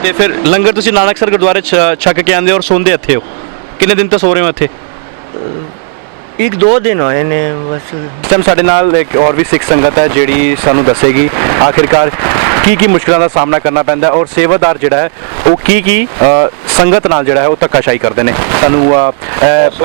ਤੇ ਫਿਰ ਲੰਗਰ ਤੁਸੀਂ ਨਾਨਕਸਰ ਗੁਰਦੁਆਰੇ ਛ- ਛਕ ਕੇ ਆਉਂਦੇ ਹੋ ਔਰ ਸੌਂਦੇ ਇੱਥੇ ਹੋ। ਕਿੰਨੇ ਦਿਨ ਤੋਂ ਸੋ ਰਹੇ ਹੋ ਇੱਥੇ? ਇੱਕ ਦੋ ਦਿਨ ਹੋਏ ਨੇ ਬਸ। ਟਾਈਮ ਸਾਡੇ ਨਾਲ ਇੱਕ ਹੋਰ ਵੀ ਸਿੱਖ ਸੰਗਤ ਹੈ ਜਿਹੜੀ ਸਾਨੂੰ ਦੱਸੇਗੀ ਆਖਿਰਕਾਰ ਕੀ ਕੀ ਮੁਸ਼ਕਲਾਂ ਦਾ ਸਾਹਮਣਾ ਕਰਨਾ ਪੈਂਦਾ ਹੈ ਔਰ ਸੇਵਾਦਾਰ ਜਿਹੜਾ ਹੈ ਉਹ ਕੀ ਕੀ ਸੰਗਤ ਨਾਲ ਜਿਹੜਾ ਹੈ ਉਹ ਧੱਕਾਸ਼ਾਹੀ ਕਰਦੇ ਨੇ। ਸਾਨੂੰ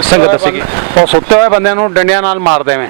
ਸੰਗਤ ਦੱਸੇਗੀ। ਉਹ ਸੁੱਤੇ ਹੋਏ ਬੰਦਿਆਂ ਨੂੰ ਡੰਡਿਆਂ ਨਾਲ ਮਾਰਦੇ ਮੈਂ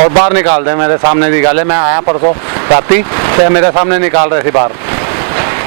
ਔਰ ਬਾਹਰ ਨਿਕਾਲਦੇ ਮੇਰੇ ਸਾਹਮਣੇ ਦੀ ਗੱਲ ਹੈ। ਮੈਂ ਆਇਆ ਪਰਸੋਂ ਰਾਤੀ ਤੇ ਮੇਰੇ ਸਾਹਮਣੇ ਨਿਕਾਲ ਰਹੇ ਸੀ ਬਾਹਰ।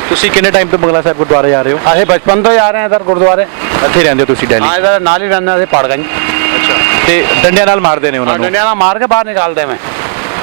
ਤੁਸੀਂ ਕਿੰਨੇ ਟਾਈਮ ਤੋਂ ਬੰਗਲਾ ਸਾਹਿਬ ਗੁਰਦੁਆਰੇ ਜਾ ਰਹੇ ਹੋ? ਅਸੀਂ ਬਚਪਨ ਤੋਂ ਹੀ ਆ ਰਹੇ ਹਾਂ ਇਧਰ ਗੁਰਦੁਆਰੇ। ਇੱਥੇ ਰਹਿੰਦੇ ਹੋ ਤੁਸੀਂ ਡੈਲੀ ਹਾਂ ਇਧਰ ਨਾਲ ਹੀ ਰਹਿੰਦੇ ਅਸੀਂ ਪੜਗੰਜ। ਅੱਛਾ। ਤੇ ਡੰਡਿਆਂ ਨਾਲ ਮਾਰਦੇ ਨੇ ਉਹਨਾਂ ਨੂੰ? ਡੰਡਿਆਂ ਨਾਲ ਮਾਰ ਕੇ ਬਾਹਰ ਨਿਕਾਲਦੇ ਮੈਂ।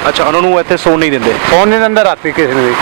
ਅੱਛਾ ਉਹਨਾਂ ਨੂੰ ਇੱਥੇ ਸੌਣ ਨਹੀਂ ਦਿੰਦੇ? ਫੋਨ ਨਹੀਂ ਦਿੰਦੇ ਰਾਤੀ ਕਿਸੇ ਨੂੰ ਵੀ।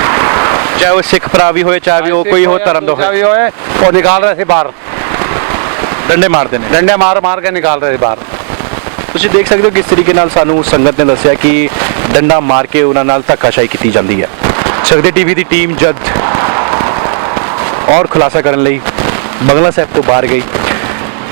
ਚਾਹੇ ਉਹ ਸਿੱਖ ਭਰਾ ਵੀ ਹੋਏ ਚਾਹੇ ਵੀ ਉਹ ਕੋਈ ਹੋਰ ਧਰਮ ਦਾ ਵੀ ਹੋਏ ਉਹ ਨਿਕਾਲ ਰਹੇ ਸੀ ਬਾਹਰ। ਡੰਡੇ ਮਾਰਦੇ ਨੇ? ਡੰਡੇ ਮਾਰ ਮਾਰ ਕੇ ਨਿਕਾਲ ਰਹੇ ਸੀ ਬਾਹਰ। ਤੁਸੀਂ ਦੇਖ ਸਕਦੇ ਹੋ ਕਿਸ ਤਰੀਕੇ ਨਾਲ ਸਾਨੂੰ ਸੰਗਤ ਨੇ ਦੱਸਿਆ ਕਿ ਡੰਡਾ ਮਾਰ ਕੇ ਉਹਨਾਂ ਨਾਲ ਧੱਕਾਸ਼ਾਹੀ ਕੀਤੀ ਜਾਂਦੀ ਹੈ। ਛਗਦੇ ਟੀਵੀ ਦੀ ਟੀਮ ਜਦ ਔਰ ਖੁਲਾਸਾ ਕਰਨ ਲਈ ਬੰਗਲਾ ਸਾਹਿਬ ਤੋਂ ਬਾਹਰ ਗਈ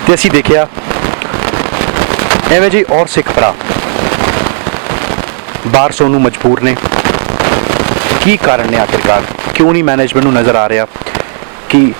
ਤੇ ਅਸੀਂ ਦੇਖਿਆ, ਐਵੇਂ ਜੀ ਔਰ ਸਿੱਖ ਭਰਾ। ਬਾਹਰ ਸੌਣ ਨੂੰ ਮਜਬੂਰ ਨੇ। ਕੀ ਕਾਰਨ ਨੇ ਆਖਿਰਕਾਰ? ਕਿਉਂ ਨਹੀਂ ਮੈਨੇਜਮੈਂਟ ਨੂੰ ਨਜ਼ਰ ਆ ਰਿਹਾ ਕਿ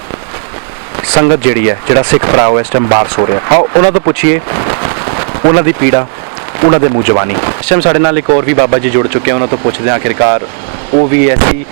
ਸੰਗਤ ਜਿਹੜੀ ਹੈ, ਜਿਹੜਾ ਸਿੱਖ ਭਰਾ ਉਹ ਇਸ ਟਾਈਮ ਬਾਹਰ ਸੋ ਰਿਹਾ? ਆਓ, ਉਹਨਾਂ ਤੋਂ ਪੁੱਛੀਏ। ਉਹਨਾਂ ਦੀ ਪੀੜਾ, ਉਹਨਾਂ ਦੇ ਮੂੰਹ ਜਵਾਨੀ। ਇਸ ਟਾਈਮ ਸਾਡੇ ਨਾਲ ਇੱਕ ਹੋਰ ਵੀ ਬਾਬਾ ਜੀ ਜੁੜ ਚੁੱਕੇ ਆ, ਉਹਨਾਂ ਤੋਂ ਪੁੱਛਦੇ ਹਾਂ ਆਖਿਰਕਾਰ, ਉਹ ਵੀ ਐਸੀ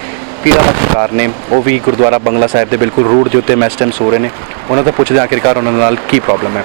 ਪੀੜਾ ਦਾ ਸ਼ਿਕਾਰ ਨੇ ਉਹ ਵੀ ਗੁਰਦੁਆਰਾ ਬੰਗਲਾ ਸਾਹਿਬ ਦੇ ਬਿਲਕੁਲ ਰੋਡ ਦੇ ਉੱਤੇ ਮੈਂ ਇਸ ਟਾਈਮ ਸੋ ਰਹੇ ਨੇ ਉਹਨਾਂ ਤੋਂ ਪੁੱਛਦੇ ਹਾਂ ਆਖਿਰਕਾਰ ਉਹਨਾਂ ਨਾਲ ਕੀ ਪ੍ਰੋਬਲਮ ਹੈ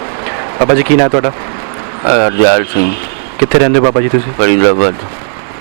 ਬਾਬਾ ਜੀ ਕੀ ਨਾਂ ਹੈ ਤੁਹਾਡਾ हरदयाल सिंह ਕਿੱਥੇ ਰਹਿੰਦੇ ਹੋ ਬਾਬਾ ਜੀ ਤੁਸੀਂ फरीदाबाद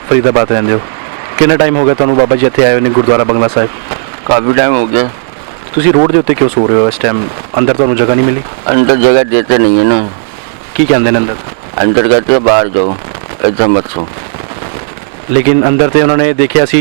ਫਰੀਦਾਬਾਦ ਰਹਿੰਦੇ ਹੋ ਕਿੰਨਾ ਟਾਈਮ ਹੋ ਗਿਆ ਤੁਹਾਨੂੰ ਬਾਬਾ ਜੀ ਇੱਥੇ ਆਏ ਹੋਏ ਨੇ ਗੁਰਦੁਆਰਾ ਬੰਗਲਾ ਸਾਹਿਬ काफ़ी टाइम हो गया ਤੁਸੀਂ ਰੋਡ ਦੇ ਉੱਤੇ ਕਿਉਂ ਸੋ ਰਹੇ ਹੋ ਇਸ ਟਾਈਮ ਅੰਦਰ ਤੁਹਾਨੂੰ ਜਗ੍ਹਾ ਨਹੀਂ ਮਿਲੀ अंदर जगह देते नहीं है ना ਕੀ ਕਹਿੰਦੇ ਨੇ ਅੰਦਰ अंदर कहते हैं बाहर जाओ ऐसा मत सो ਲੇਕਿਨ ਅੰਦਰ ਤੇ ਉਹਨਾਂ ਨੇ ਦੇਖਿਆ ਸੀ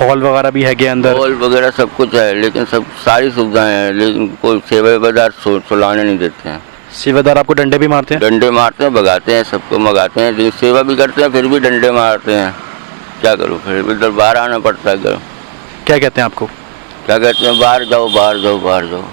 ਹਾਲ ਵਗੈਰਾ ਵੀ ਹੈਗੇ ਆ ਅੰਦਰ हॉल वगैरह सब कुछ है लेकिन सब सारी सुविधाएं हैं लेकिन कोई सेवा पदार्थ सु- सुलाने नहीं देते हैं सेवादार आपको डंडे भी मारते हैं डंडे मारते हैं भगाते हैं सबको मंगाते हैं लेकिन सेवा भी करते हैं फिर भी डंडे मारते हैं क्या करूँ फिर भी इधर बाहर आना पड़ता है घर क्या कहते हैं आपको क्या कहते हैं बाहर जाओ बाहर जाओ बाहर जाओ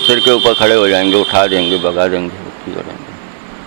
सिर के ऊपर खड़े हो जाएंगे उठा देंगे भगा देंगे की करेंगे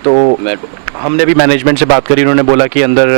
तो मैं हमने भी मैनेजमेंट से बात करी उन्होंने बोला कि अंदर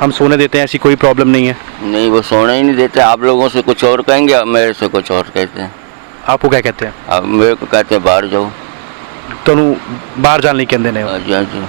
हम सोने देते हैं ऐसी कोई प्रॉब्लम नहीं है नहीं वो सोने ही नहीं देते आप लोगों से कुछ और कहेंगे अब मेरे से कुछ और कहते हैं आपको क्या कहते हैं अब मेरे को कहते हैं बाहर जाओ ਤੁਹਾਨੂੰ ਬਾਹਰ ਜਾਣ ਲਈ ਕਹਿੰਦੇ ਨੇ हाँ जी हाँ जी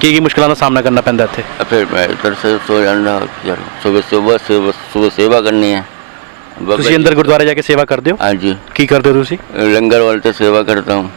ਕੀ ਕੀ ਮੁਸ਼ਕਲਾਂ ਦਾ ਸਾਹਮਣਾ ਕਰਨਾ ਪੈਂਦਾ ਇੱਥੇ अब फिर मैं इधर से सो जाना और क्या करूं? सुबह सुबह सुबह सुबह सेवा करनी है बाबा ਤੁਸੀਂ जी- ਅੰਦਰ ਗੁਰਦੁਆਰੇ ਜਾ ਕੇ ਸੇਵਾ ਕਰਦੇ ਹੋ हाँ जी ਕੀ ਕਰਦੇ ਹੋ ਤੁਸੀਂ लंगर वाले से सेवा करता हूँ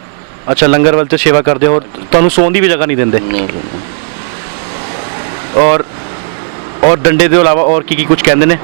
ਅੱਛਾ ਲੰਗਰ ਵੱਲ ਤੇ ਸੇਵਾ ਕਰਦੇ ਹੋ ਔਰ ਤੁਹਾਨੂੰ ਸੌਣ ਦੀ ਵੀ ਜਗ੍ਹਾ ਨਹੀਂ ਦਿੰਦੇ नहीं नहीं। ਔਰ ਔਰ ਡੰਡੇ ਦੇ ਇਲਾਵਾ ਔਰ ਕੀ ਕੀ ਕੁਝ ਕਹਿੰਦੇ ਨੇ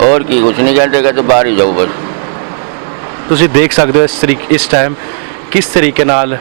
और की कुछ नहीं कहते कहते बाहर ही जाओ बस ਤੁਸੀਂ ਦੇਖ ਸਕਦੇ ਹੋ ਇਸ ਤਰੀਕੇ ਇਸ ਟਾਈਮ ਕਿਸ ਤਰੀਕੇ ਨਾਲ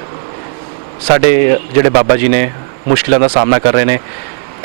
ਸਾਡੇ ਜਿਹੜੇ ਬਾਬਾ ਜੀ ਨੇ ਮੁਸ਼ਕਿਲਾਂ ਦਾ ਸਾਹਮਣਾ ਕਰ ਰਹੇ ਨੇ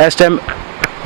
ਇਸ ਟਾਈਮ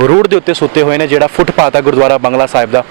ਰੋਡ ਦੇ ਉੱਤੇ ਸੁੱਤੇ ਹੋਏ ਨੇ ਜਿਹੜਾ ਫੁੱਟਪਾਥ ਆ ਗੁਰਦੁਆਰਾ ਬੰਗਲਾ ਸਾਹਿਬ ਦਾ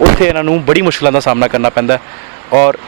ਉੱਥੇ ਇਹਨਾਂ ਨੂੰ ਬੜੀ ਮੁਸ਼ਕਿਲਾਂ ਦਾ ਸਾਹਮਣਾ ਕਰਨਾ ਪੈਂਦਾ ਹੈ ਔਰ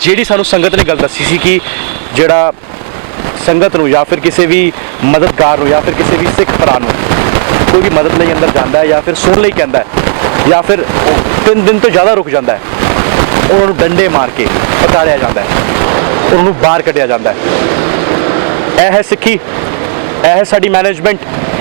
ਜਿਹੜੀ ਸਾਨੂੰ ਸੰਗਤ ਨੇ ਗੱਲ ਦੱਸੀ ਸੀ ਕਿ ਜਿਹੜਾ ਸੰਗਤ ਨੂੰ ਜਾਂ ਫਿਰ ਕਿਸੇ ਵੀ ਮਦਦਗਾਰ ਨੂੰ ਜਾਂ ਫਿਰ ਕਿਸੇ ਵੀ ਸਿੱਖ ਭਰਾ ਨੂੰ ਕੋਈ ਵੀ ਮਦਦ ਲਈ ਅੰਦਰ ਜਾਂਦਾ ਹੈ ਜਾਂ ਫਿਰ ਸੁਣ ਲਈ ਕਹਿੰਦਾ ਹੈ ਜਾਂ ਫਿਰ ਤਿੰਨ ਦਿਨ ਤੋਂ ਜ਼ਿਆਦਾ ਰੁਕ ਜਾਂਦਾ ਹੈ, ਉਹਨਾਂ ਨੂੰ ਡੰਡੇ ਮਾਰ ਕੇ ਪਤਾੜਿਆ ਜਾਂਦਾ ਹੈ, ਉਹਨਾਂ ਨੂੰ ਬਾਹਰ ਕੱਢਿਆ ਜਾਂਦਾ ਹੈ। ਇਹ ਹੈ ਸਿੱਖੀ, ਇਹ ਹੈ ਸਾਡੀ ਮੈਨੇਜਮੈਂਟ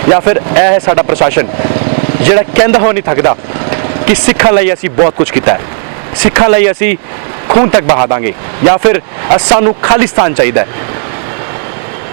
ਜਾਂ ਫਿਰ ਇਹ ਹੈ ਸਾਡਾ ਪ੍ਰਸ਼ਾਸਨ, ਜਿਹੜਾ ਕਹਿੰਦਾ ਹੋ ਨਹੀਂ ਥੱਕਦਾ ਕਿ ਸਿੱਖਾਂ ਲਈ ਅਸੀਂ ਬਹੁਤ ਕੁਝ ਕੀਤਾ ਹੈ। ਸਿੱਖਾਂ ਲਈ ਅਸੀਂ ਖੂਨ ਤੱਕ ਬਹਾ ਦਾਂਗੇ ਜਾਂ ਫਿਰ ਸਾਨੂੰ ਖਾਲਿਸਤਾਨ ਚਾਹੀਦਾ ਹੈ।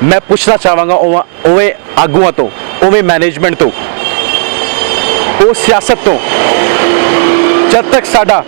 ਮੈਂ ਪੁੱਛਣਾ ਚਾਹਾਂਗਾ ਉਵਾਂ- ਉਵੇਂ ਆਗੂਆਂ ਤੋਂ, ਉਵੇਂ ਮੈਨੇਜਮੈਂਟ ਤੋਂ, ਉਹ ਸਿਆਸਤ ਤੋਂ, ਜਦ ਤੱਕ ਸਾਡਾ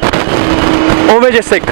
ਉਵੇਂ ਜੇ ਸਿੱਖ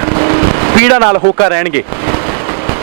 ਪੀੜਾ ਨਾਲ ਹੋਕਾ ਰਹਿਣਗੇ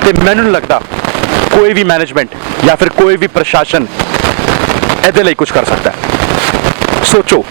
ਤੇ ਮੈਨੂੰ ਨਹੀਂ ਲੱਗਦਾ ਕੋਈ ਵੀ ਮੈਨੇਜਮੈਂਟ ਜਾਂ ਫਿਰ ਕੋਈ ਵੀ ਪ੍ਰਸ਼ਾਸਨ ਇਹਦੇ ਲਈ ਕੁਝ ਕਰ ਸਕਦਾ। ਹੈ ਸੋਚੋ,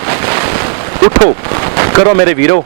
ਉਠੋ, ਕਰੋ ਮੇਰੇ ਵੀਰੋ,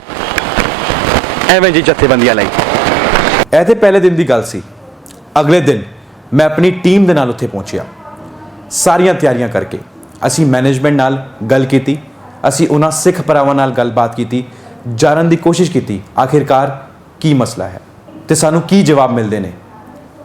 ਐਵੇਂ ਜੀ ਜਥੇਬੰਦੀਆਂ ਲਈ। ਇਹ ਤੇ ਪਹਿਲੇ ਦਿਨ ਦੀ ਗੱਲ ਸੀ। ਅਗਲੇ ਦਿਨ ਮੈਂ ਆਪਣੀ ਟੀਮ ਦੇ ਨਾਲ ਉੱਥੇ ਪਹੁੰਚਿਆ। ਸਾਰੀਆਂ ਤਿਆਰੀਆਂ ਕਰਕੇ ਅਸੀਂ ਮੈਨੇਜਮੈਂਟ ਨਾਲ ਗੱਲ ਕੀਤੀ, ਅਸੀਂ ਉਹਨਾਂ ਸਿੱਖ ਭਰਾਵਾਂ ਨਾਲ ਗੱਲਬਾਤ ਕੀਤੀ, ਜਾਣਨ ਦੀ ਕੋਸ਼ਿਸ਼ ਕੀਤੀ, ਆਖਿਰਕਾਰ ਕੀ ਮਸਲਾ ਹੈ ਤੇ ਸਾਨੂੰ ਕੀ ਜਵਾਬ ਮਿਲਦੇ ਨੇ।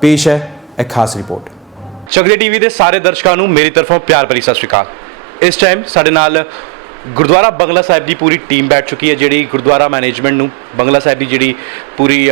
ਪੇਸ਼ ਹੈ ਇਹ ਖਾਸ ਰਿਪੋਰਟ। ਚਗਲੇ ਟੀਵੀ ਦੇ ਸਾਰੇ ਦਰਸ਼ਕਾਂ ਨੂੰ ਮੇਰੀ ਤਰਫੋਂ ਪਿਆਰ ਭਰੀ ਸਤਿ ਸ਼੍ਰੀ ਅਕਾਲ। ਇਸ ਟਾਈਮ ਸਾਡੇ ਨਾਲ ਗੁਰਦੁਆਰਾ ਬੰਗਲਾ ਸਾਹਿਬ ਦੀ ਪੂਰੀ ਟੀਮ ਬੈਠ ਚੁੱਕੀ ਹੈ, ਜਿਹੜੀ ਗੁਰਦੁਆਰਾ ਮੈਨੇਜਮੈਂਟ ਨੂੰ ਬੰਗਲਾ ਸਾਹਿਬ ਦੀ ਜਿਹੜੀ ਪੂਰੀ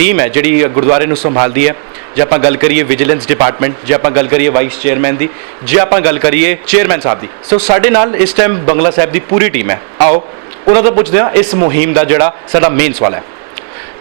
ਟੀਮ ਹੈ ਜਿਹੜੀ ਗੁਰਦੁਆਰੇ ਨੂੰ ਸੰਭਾਲਦੀ ਹੈ। ਜੇ ਆਪਾਂ ਗੱਲ ਕਰੀਏ ਵਿਜੀਲੈਂਸ ਡਿਪਾਰਟਮੈਂਟ ਜੇ ਆਪਾਂ ਗੱਲ ਕਰੀਏ ਵਾਈਸ ਚੇਅਰਮੈਨ ਦੀ, ਜੇ ਆਪਾਂ ਗੱਲ ਕਰੀਏ ਚੇਅਰਮੈਨ ਸਾਹਿਬ ਦੀ। ਸੋ ਸਾਡੇ ਨਾਲ ਇਸ ਟਾਈਮ ਬੰਗਲਾ ਸਾਹਿਬ ਦੀ ਪੂਰੀ ਟੀਮ ਹੈ। ਆਓ, ਉਹਨਾਂ ਤੋਂ ਪੁੱਛਦੇ ਹਾਂ ਇਸ ਮੁਹਿੰਮ ਦਾ ਜਿਹੜਾ ਸਾਡਾ ਮੇਨ ਸਵਾਲ ਹੈ।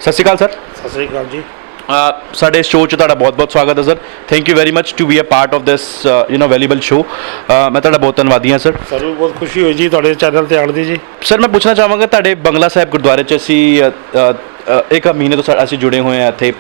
ਸਤਿ ਸ਼੍ਰੀ ਅਕਾਲ, ਸਰ। ਸਤਿ ਸ੍ਰੀ ਅਕਾਲ ਜੀ। ਸਾਡੇ ਸ਼ੋਅ 'ਚ ਤੁਹਾਡਾ ਬਹੁਤ-ਬਹੁਤ ਸਵਾਗਤ ਹੈ sir thank you very much to be a part of this you know valuable show ਮੈਂ ਤੁਹਾਡਾ ਬਹੁਤ ਧੰਨਵਾਦੀ ਹਾਂ ਸਰ ਸਾਨੂੰ ਬਹੁਤ ਖੁਸ਼ੀ ਹੋਈ ਜੀ ਤੁਹਾਡੇ ਚੈਨਲ ਤੇ ਆਉਣ ਦੀ ਜੀ। ਸਰ ਮੈਂ ਪੁੱਛਣਾ ਚਾਹਾਂਗਾ ਤੁਹਾਡੇ ਬੰਗਲਾ ਸਾਹਿਬ ਗੁਰਦੁਆਰੇ 'ਚ ਅਸੀਂ ਇੱਕ ਮਹੀਨੇ ਤੋਂ ਅਸੀਂ ਜੁੜੇ ਹੋਏ ਆ ਇੱਥੇ।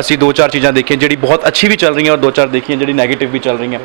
ਅਸੀਂ ਦੋ ਚਾਰ ਚੀਜ਼ਾਂ ਦੇਖੀਆਂ ਜਿਹੜੀ ਬਹੁਤ ਅੱਛੀ ਵੀ ਚੱਲ ਰਹੀਆਂ ਔਰ ਦੋ ਚਾਰ ਦੇਖੀਆਂ ਜਿਹੜੀ ਨੈਗੇਟਿਵ ਵੀ ਚੱਲ ਰਹੀਆਂ।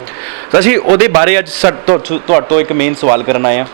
ਤਾਂ ਅਸੀਂ ਉਹਦੇ ਬਾਰੇ ਅੱਜ ਤੁਹਾਡੇ ਤੋਂ ਇੱਕ ਮੇਨ ਸਵਾਲ ਕਰਨ ਆਏ ਆ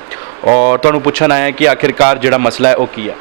ਔਰ ਤੁਹਾਨੂੰ ਪੁੱਛਣ ਆਏ ਆ ਕਿ ਆਖਿਰਕਾਰ ਜਿਹੜਾ ਮਸਲਾ ਹੈ ਉਹ ਕੀ ਹੈ।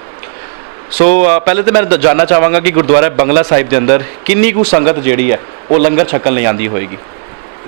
ਸੋ ਅ, uh, ਪਹਿਲੇ ਤਾਂ ਮੈਂ ਦ- ਜਾਣਨਾ ਚਾਹਾਂਗਾ ਕਿ ਗੁਰਦੁਆਰਾ ਬੰਗਲਾ ਸਾਹਿਬ ਦੇ ਅੰਦਰ ਕਿੰਨੀ ਕੁ ਸੰਗਤ ਜਿਹੜੀ ਹੈ ਉਹ ਲੰਗਰ ਛਕਣ ਲਈ ਆਂਦੀ ਹੋਏਗੀ?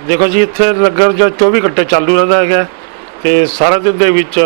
ਦੇਖੋ ਜੀ ਇੱਥੇ ਲੰਗਰ ਜੋ 24 ਘੰਟੇ ਚਾਲੂ ਰਹਿੰਦਾ ਹੈਗਾ ਤੇ ਸਾਰਾ ਦਿਨ ਦੇ ਵਿੱਚ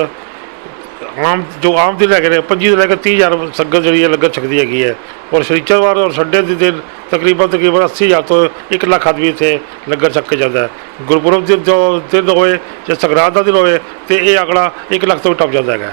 ਆਮ ਜੋ ਆਮ ਦਿਨ ਹੈਗੇ ਨੇ 25 ਤੋਂ ਲੈ ਕੇ 30000 ਸੰਗਤ ਜਿਹੜੀ ਹੈ ਲੰਗਰ ਛਕਦੀ ਹੈਗੀ ਹੈ। ਔਰ ਸ਼ਨੀਚਰਵਾਰ ਔਰ ਸੰਡੇ ਦੇ ਦਿਨ ਤਕਰੀਬਨ ਤਕਰੀਬਨ 80000 ਤੋਂ 1 ਲੱਖ ਆਦਮੀ ਇੱਥੇ ਲੰਗਰ ਛਕ ਕੇ ਜਾਂਦਾ ਹੈ। ਗੁਰਪੁਰਬ ਦੇ ਜੋ ਦਿਨ ਹੋਵੇ ਜਾਂ ਸੰਗਰਾਂਦ ਦਾ ਦਿਨ ਹੋਵੇ ਤੇ ਇਹ ਆਂਕੜਾ 1 ਲੱਖ ਤੋਂ ਵੀ ਟੱਪ ਜਾਂਦਾ ਹੈਗਾ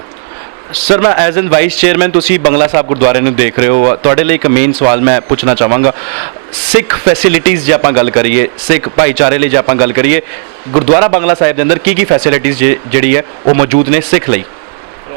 ਸਰ ਮੈਂ ਐਜ਼ ਐਨ ਵਾਈਸ ਚੇਅਰਮੈਨ ਤੁਸੀਂ ਬੰਗਲਾ ਸਾਹਿਬ ਗੁਰਦੁਆਰੇ ਨੂੰ ਦੇਖ ਰਹੇ ਹੋ। ਤੁਹਾਡੇ ਲਈ ਇੱਕ ਮੇਨ ਸਵਾਲ ਮੈਂ ਪੁੱਛਣਾ ਚਾਹਾਂਗਾ। ਸਿੱਖ ਫੈਸਿਲਿਟੀਆਂ ਜੇ ਆਪਾਂ ਗੱਲ ਕਰੀਏ, ਸਿੱਖ ਭਾਈਚਾਰੇ ਲਈ ਜੇ ਆਪਾਂ ਗੱਲ ਕਰੀਏ, ਗੁਰਦੁਆਰਾ ਬੰਗਲਾ ਸਾਹਿਬ ਦੇ ਅੰਦਰ ਕੀ ਕੀ ਫੈਸਿਲਿਟੀਆਂ ਜਿਹੜੀ ਹੈ, ਉਹ ਮੌਜੂਦ ਨੇ ਸਿੱਖ ਲਈ?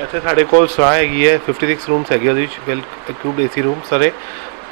ਇੱਥੇ ਸਾਡੇ ਕੋਲ ਸਰਾਹ ਹੈਗੀ ਹੈ 56 ਰੂਮਸ ਹੈਗੇ ਉਹਦੇ ਵਿੱਚ ਵੈਲ ਇਕਵਿਪਡ ਏਸੀ ਰੂਮ ਸਾਰੇ।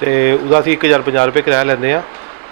ਤੇ ਉਹਦਾ ਅਸੀਂ 1050 ਰੁਪਏ ਕਿਰਾਇਆ ਲੈਂਦੇ ਆ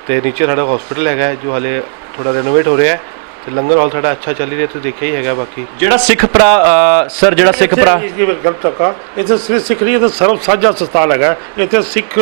ਤੇ ਨੀਚੇ ਸਾਡਾ ਹਸਪੀਟਲ ਹੈਗਾ ਜੋ ਹਲੇ ਥੋੜਾ ਰੈਨੋਵੇਟ ਹੋ ਰਿਹਾ ਹੈ। ਤੇ ਲੰਗਰ ਹਾਲ ਸਾਡਾ ਅੱਛਾ ਚੱਲ ਰਿਹਾ ਤੁਸੀਂ ਦੇਖਿਆ ਹੀ ਹੈਗਾ ਬਾਕੀ। ਜਿਹੜਾ ਸਿੱਖ ਭਰਾ ਅ, ਸਰ ਜਿਹੜਾ ਸਿੱਖ ਭਰਾ ਇਸ ਦੀ ਗਲਤ ਤੱਕਾ ਇੱਥੇ ਸਿਰਫ ਸਿੱਖ ਨਹੀਂ ਇਹ ਤਾਂ ਸਰਵ ਸਾਂਝਾ ਹਸਪਤਾਲ ਹੈਗਾ। ਇੱਥੇ ਸਿੱਖ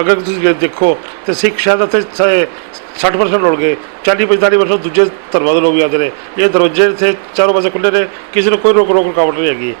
ਅਗਰ ਤੁਸੀਂ ਦੇਖੋ ਤੇ ਸਿੱਖ ਸ਼ਾਇਦ ਇੱਥੇ 60% ਹੋਣਗੇ 40 45% ਦੂਜੇ ਧਰਮਾਂ ਦੇ ਲੋਕ ਵੀ ਆਉਂਦੇ ਨੇ। ਇਹ ਦਰਵਾਜ਼ੇ ਇੱਥੇ ਚਾਰੋਂ ਪਾਸੇ ਖੁੱਲੇ ਨੇ ਕਿਸੇ ਨੂੰ ਕੋਈ ਰੋਕ ਰੋਕ ਰੁਕਾਵਟ ਨਹੀਂ ਹੈਗੀ।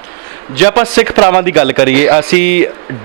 ਜੇ ਆਪਾਂ ਸਿੱਖ ਭਰਾਵਾਂ ਦੀ ਗੱਲ ਕਰੀਏ ਅਸੀਂ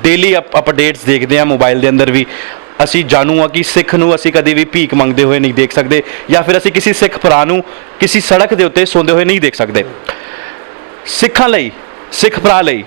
ਡੇਲੀ ਅਪਡੇਟਸ ਦੇਖਦੇ ਹਾਂ ਮੋਬਾਈਲ ਦੇ ਅੰਦਰ ਵੀ। ਅਸੀਂ ਜਾਣੂ ਆ ਕਿ ਸਿੱਖ ਨੂੰ ਅਸੀਂ ਕਦੇ ਵੀ ਭੀਖ ਮੰਗਦੇ ਹੋਏ ਨਹੀਂ ਦੇਖ ਸਕਦੇ ਜਾਂ ਫਿਰ ਅਸੀਂ ਕਿਸੇ ਸਿੱਖ ਭਰਾ ਨੂੰ ਕਿਸੇ ਸੜਕ ਦੇ ਉੱਤੇ ਸੌਂਦੇ ਹੋਏ ਨਹੀਂ ਦੇਖ ਸਕਦੇ। ਸਿੱਖਾਂ ਲਈ, ਸਿੱਖ ਭਰਾ ਲਈ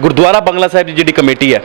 ਗੁਰਦੁਆਰਾ ਬੰਗਲਾ ਸਾਹਿਬ ਦੀ ਜਿਹੜੀ ਕਮੇਟੀ ਹੈ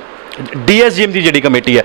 ਡੀਐਸਜੀਐਮ ਦੀ ਜਿਹੜੀ ਕਮੇਟੀ ਹੈ,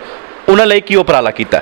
ਉਹਨਾਂ ਲਈ ਕੀ ਉਪਰਾਲਾ ਕੀਤਾ?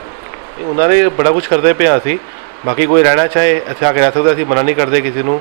ਉਹਨਾਂ ਨੇ ਬੜਾ ਕੁਝ ਕਰਦੇ ਪਿਆ ਸੀ ਬਾਕੀ ਕੋਈ ਰਹਿਣਾ ਚਾਹੇ, ਇੱਥੇ ਆ ਕੇ ਰਹਿ ਸਕਦਾ, ਅਸੀਂ ਮਨਾ ਨਹੀਂ ਕਰਦੇ ਕਿਸੇ ਨੂੰ।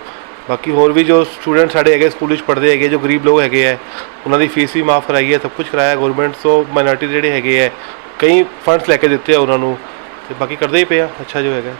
ਬਾਕੀ ਹੋਰ ਵੀ ਜੋ ਸਟੂਡੈਂਟ ਸਾਡੇ ਹੈਗੇ ਸਕੂਲ ਵਿੱਚ ਪੜ੍ਹਦੇ ਹੈਗੇ, ਜੋ ਗਰੀਬ ਲੋਕ ਹੈਗੇ ਹੈ, ਉਹਨਾਂ ਦੀ ਫੀਸ ਵੀ ਮਾਫ ਕਰਾਈ ਹੈ, ਸਭ ਕੁਝ ਕਰਾਇਆ ਗਵਰਨਮੈਂਟ ਤੋਂ ਮਾਈਨੋਰਟੀ ਜਿਹੜੇ ਹੈਗੇ ਹੈ ਕਈ ਫੰਡਸ ਲੈ ਕੇ ਦਿੱਤੇ ਆ ਉਹਨਾਂ ਨੂੰ ਤੇ ਬਾਕੀ ਕਰਦੇ ਹੀ ਪਿਆ ਅੱਛਾ ਜੋ ਹੈਗਾ।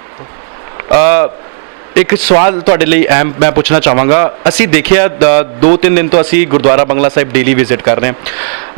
ਅ, ਇੱਕ ਸਵਾਲ ਤੁਹਾਡੇ ਲਈ ਐਮ ਮੈਂ ਪੁੱਛਣਾ ਚਾਹਾਂਗਾ। ਅਸੀਂ ਦੇਖਿਆ ਦ- ਦੋ ਤਿੰਨ ਦਿਨ ਤੋਂ ਅਸੀਂ ਗੁਰਦੁਆਰਾ ਬੰਗਲਾ ਸਾਹਿਬ ਡੇਲੀ ਵਿਜ਼ਿਟ ਕਰ ਰਹੇ ਹਾਂ।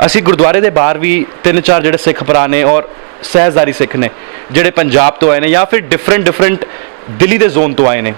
ਅਸੀਂ ਗੁਰਦੁਆਰੇ ਦੇ ਬਾਹਰ ਵੀ ਤਿੰਨ ਚਾਰ ਜਿਹੜੇ ਸਿੱਖ ਭਰਾ ਨੇ ਔਰ ਸਹਿਜਦਾਰੀ ਸਿੱਖ ਨੇ ਜਿਹੜੇ ਪੰਜਾਬ ਤੋਂ ਆਏ ਨੇ ਜਾਂ ਫਿਰ ਡਿਫਰੈਂਟ ਡਿਫਰੈਂਟ ਦਿੱਲੀ ਦੇ ਜ਼ੋਨ ਤੋਂ ਆਏ ਨੇ।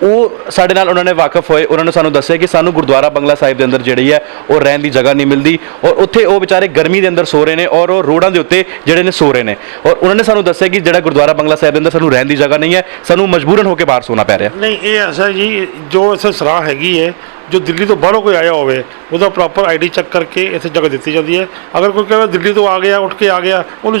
ਉਹ ਸਾਡੇ ਨਾਲ ਉਹਨਾਂ ਨੇ ਵਾਕਫ ਹੋਏ, ਉਹਨਾਂ ਨੇ ਸਾਨੂੰ ਦੱਸਿਆ ਕਿ ਸਾਨੂੰ ਗੁਰਦੁਆਰਾ ਬੰਗਲਾ ਸਾਹਿਬ ਦੇ ਅੰਦਰ ਜਿਹੜੀ ਹੈ, ਉਹ ਰਹਿਣ ਦੀ ਜਗ੍ਹਾ ਨਹੀਂ ਮਿਲਦੀ ਔਰ ਉੱਥੇ ਉਹ ਵਿਚਾਰੇ ਗਰਮੀ ਦੇ ਅੰਦਰ ਸੋ ਰਹੇ ਨੇ ਔਰ ਉਹ ਰੋਡਾਂ ਦੇ ਉੱਤੇ ਜਿਹੜੇ ਨੇ ਸੋ ਰਹੇ ਨੇ ਔਰ ਉਹਨਾਂ ਨੇ ਸਾਨੂੰ ਦੱਸਿਆ ਕਿ ਜਿਹੜਾ ਗੁਰਦੁਆਰਾ ਬੰਗਲਾ ਸਾਹਿਬ ਦੇ ਅੰਦਰ ਸਾਨੂੰ ਰਹਿਣ ਦੀ ਜਗ੍ਹਾ ਨਹੀਂ ਹੈ, ਸਾਨੂੰ ਮਜਬੂਰਨ ਹੋ ਕੇ ਬਾਹਰ ਸੋਣਾ ਪੈ ਰਿਹਾ। ਨਹੀਂ, ਇਹ ਐਸਾ ਜੀ, ਜੋ ਇੱਥੇ ਸਲਾਹ ਹੈਗੀ ਹੈ ਜੋ ਦਿੱਲੀ ਤੋਂ ਬਾਹਰੋਂ ਕੋਈ ਆਇਆ ਹੋਵੇ ਉਹਦਾ ਪ੍ਰੋਪਰ ਆਈਡੀ ਚੈੱਕ ਕਰਕੇ ਇੱਥੇ ਜਗ੍ਹਾ ਦਿੱਤੀ ਜਾਂਦੀ ਹੈ। ਅਗਰ ਕੋਈ ਕਹੇ ਦਿੱਲੀ ਤੋਂ ਆ ਗਿਆ ਉੱਠ ਕੇ ਆ ਗਿਆ ਉਹਨੂੰ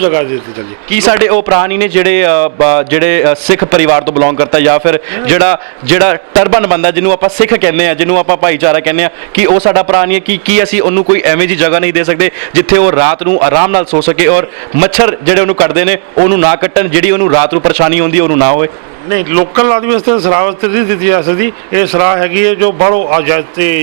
ਜਗ੍ਹਾ ਦਿੱਤੀ ਜਾਂਦੀ ਹੈ। ਕੀ ਸਾਡੇ ਉਹ ਭਰਾ ਨੇ ਜਿਹੜੇ ਅ, ਬ- ਜਿਹੜੇ ਅ, ਸਿੱਖ ਪਰਿਵਾਰ ਤੋਂ ਬਿਲੋਂਗ ਕਰਤਾ ਜਾਂ ਫਿਰ ਜਿਹੜਾ ਜਿਹੜਾ ਟਰਬਨ ਬੰਦਾ ਜਿਹਨੂੰ ਆਪਾਂ ਸਿੱਖ ਕਹਿੰਦੇ ਆ ਜਿਹਨੂੰ ਆਪਾਂ ਭਾਈਚਾਰਾ ਕਹਿੰਦੇ ਆ ਕਿ ਉਹ ਸਾਡਾ ਭਰਾ ਹੈ? ਕਿ ਕੀ ਅਸੀਂ ਉਹਨੂੰ ਕੋਈ ਐਵੇਂ ਜੀ ਜਗ੍ਹਾ ਨਹੀਂ ਦੇ ਸਕਦੇ ਜਿੱਥੇ ਉਹ ਰਾਤ ਨੂੰ ਆਰਾਮ ਨਾਲ ਸੋ ਸਕੇ ਔਰ ਮੱਛਰ ਜਿਹੜੇ ਉਹਨੂੰ ਕੱਟਦੇ ਨੇ ਉਹਨੂੰ ਨਾ ਕੱਟਣ ਜਿਹੜੀ ਉਹਨੂੰ ਰਾਤ ਨੂੰ ਪਰੇਸ਼ਾਨੀ ਹੁੰਦੀ ਹੈ ਉਹਨੂੰ ਨਾ ਹੋਵੇ? ਨਹੀਂ ਲੋਕਲ ਆਦਮੀ ਵਾਸਤੇ ਸਰਾਹ ਵਾਸਤੇ ਨਹੀਂ ਦਿੱਤੀ ਜਾ ਸਕਦੀ। ਇਹ ਸਰਾਹ ਹੈਗੀ ਹੈ ਜੋ ਬਾਹਰੋਂ ਆ ਜਾ ਤੇ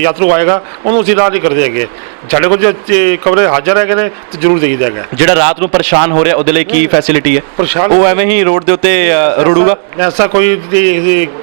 ਯਾਤਰੂ ਆਏਗਾ ਉਹਨੂੰ ਅਸੀਂ ਰਾਹ ਨਹੀਂ ਕਰਦੇ ਹੈਗੇ। ਸਾਡੇ ਕੋਲ ਜੇ ਕਮਰੇ ਹਾਜ਼ਰ ਹੈਗੇ ਨੇ ਤੇ ਜ਼ਰੂਰ ਦੇਈਦਾ ਹੈਗਾ। ਜਿਹੜਾ ਰਾਤ ਨੂੰ ਪਰੇਸ਼ਾਨ ਹੋ ਰਿਹਾ ਉਹਦੇ ਲਈ ਕੀ ਫੈਸਿਲਿਟੀ ਹੈ? ਪਰੇਸ਼ਾਨ- ਉਹ ਐਵੇਂ ਹੀ ਰੋਡ ਦੇ ਉੱਤੇ ਅ, ਰੁੜੂਗਾ? ਐਸਾ ਕੋਈ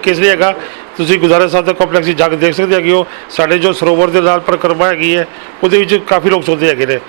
ਕੇਸ ਨਹੀਂ ਹੈਗਾ। ਤੁਸੀਂ ਗੁਜ਼ਾਰੇ ਸਾਹਿਬ ਦੇ ਕੰਪਲੈਕਸ ਜਾ ਕੇ ਦੇਖ ਸਕਦੇ ਹੈਗੇ ਹੋ। ਸਾਡੇ ਜੋ ਸਰੋਵਰ ਦੇ ਨਾਲ ਪਰਿਕਰਮਾ ਹੈਗੀ ਹੈ ਉਹਦੇ ਵਿੱਚ ਕਾਫੀ ਲੋਕ ਸੌਂਦੇ ਹੈਗੇ ਨੇ।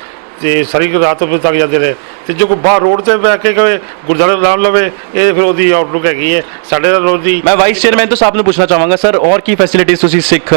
ਤੇ ਸਾਰੀ ਰਾਤ ਉੱਤੇ ਤੱਕ ਜਾਂਦੇ ਨੇ। ਤੇ ਜੋ ਕੋਈ ਬਾਹਰ ਰੋਡ ਤੇ ਬਹਿ ਕੇ ਕਹੇ ਗੁਰਦੁਆਰੇ ਨਾਮ ਲਵੇ ਇਹ ਫਿਰ ਉਹਦੀ ਆਊਟਲੁੱਕ ਹੈਗੀ ਹੈ। ਸਾਡੇ ਦਾ ਰੋਜ਼ ਦੀ ਮੈਂ ਵਾਈਸ ਚੇਅਰਮੈਨ ਤੋਂ ਸਾਹਿਬ ਨੂੰ ਪੁੱਛਣਾ ਚਾਹਾਂਗਾ ਸਰ ਔਰ ਕੀ ਫੈਸਿਲਿਟੀਜ਼ ਤੁਸੀਂ ਸਿੱਖ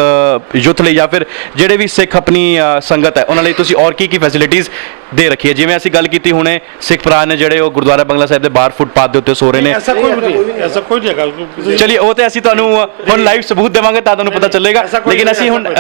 ਯੂਥ ਲਈ ਜਾਂ ਫਿਰ ਜਿਹੜੇ ਵੀ ਸਿੱਖ ਆਪਣੀ ਸੰਗਤ ਹੈ ਉਹਨਾਂ ਲਈ ਤੁਸੀਂ ਔਰ ਕੀ ਕੀ ਫੈਸਿਲਿਟੀਜ਼ ਦੇ ਰੱਖੀ ਹੈ? ਜਿਵੇਂ ਅਸੀਂ ਗੱਲ ਕੀਤੀ ਹੁਣੇ ਸਿੱਖ ਭਰਾ ਨੇ ਜਿਹੜੇ ਉਹ ਗੁਰਦੁਆਰਾ ਬੰਗਲਾ ਸਾਹਿਬ ਦੇ ਬਾਹਰ ਫੁੱਟਪਾਥ ਦੇ ਉੱਤੇ ਸੋ ਰਹੇ ਨੇ। ਐਸਾ ਕੋਈ ਨਹੀਂ ਐਸਾ ਕੋਈ ਨਹੀਂ ਹੈਗਾ। ਚਲਿਏ ਉਹ ਤੇ ਅਸੀਂ ਤੁਹਾਨੂੰ ਹੁਣ ਲਾਈਵ ਸਬੂਤ ਦੇਵਾਂਗੇ ਤਾਂ ਤੁਹਾਨੂੰ ਪਤਾ ਚੱਲੇਗਾ। ਲੇਕਿਨ ਅਸੀਂ ਹੁਣ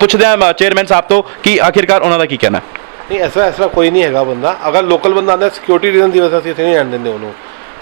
ਪੁੱਛਦੇ ਹਾਂ ਚੇਅਰਮੈਨ ਸਾਹਿਬ ਤੋਂ ਕਿ ਆਖਿਰਕਾਰ ਉਹਨਾਂ ਦਾ ਕੀ ਕਹਿਣਾ ਨਹੀਂ ਐਸਾ ਐਸਾ ਕੋਈ ਨਹੀਂ ਹੈਗਾ ਬੰਦਾ। ਅਗਰ ਲੋਕਲ ਬੰਦਾ ਆਉਂਦਾ ਸਿਕਿਉਰਿਟੀ ਰੀਜ਼ਨ ਦੀ ਵਜ੍ਹਾ ਅਸੀਂ ਇੱਥੇ ਨਹੀਂ ਆਣ ਦਿੰਦੇ ਉਹਨੂੰ।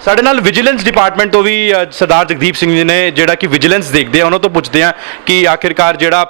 ਸਾਡੇ ਨਾਲ ਵਿਜੀਲੈਂਸ ਡਿਪਾਰਟਮੈਂਟ ਤੋਂ ਵੀ ਸਰਦਾਰ ਜਗਦੀਪ ਸਿੰਘ ਜੀ ਨੇ ਜਿਹੜਾ ਕਿ ਵਿਜੀਲੈਂਸ ਦੇਖਦੇ ਆ, ਉਹਨਾਂ ਤੋਂ ਪੁੱਛਦੇ ਆ ਕਿ ਆਖਿਰਕਾਰ ਜਿਹੜਾ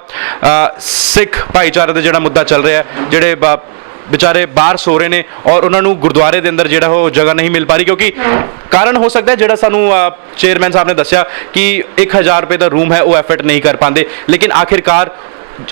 ਸਿੱਖ ਭਾਈਚਾਰੇ ਦਾ ਜਿਹੜਾ ਮੁੱਦਾ ਚੱਲ ਰਿਹਾ ਜਿਹੜੇ ਬ- ਵਿਚਾਰੇ ਬਾਹਰ ਸੋ ਰਹੇ ਨੇ ਔਰ ਉਹਨਾਂ ਨੂੰ ਗੁਰਦੁਆਰੇ ਦੇ ਅੰਦਰ ਜਿਹੜਾ ਉਹ ਜਗ੍ਹਾ ਨਹੀਂ ਮਿਲ ਪਾ ਰਹੀ ਕਿਉਂਕਿ ਕਾਰਨ ਹੋ ਸਕਦਾ ਜਿਹੜਾ ਸਾਨੂੰ ਚੇਅਰਮੈਨ ਸਾਹਿਬ ਨੇ ਦੱਸਿਆ ਕਿ 1000 ਰੁਪਏ ਦਾ ਰੂਮ ਹੈ, ਉਹ ਐਫਰਟ ਨਹੀਂ ਕਰ ਪਾਉਂਦੇ। ਲੇਕਿਨ ਆਖਿਰਕਾਰ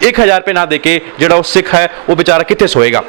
1000 ਰੁਪਏ ਨਾ ਦੇ ਕੇ ਜਿਹੜਾ ਉਹ ਸਿੱਖ ਹੈ ਉਹ ਵਿਚਾਰਾ ਕਿੱਥੇ ਸੋਏਗਾ?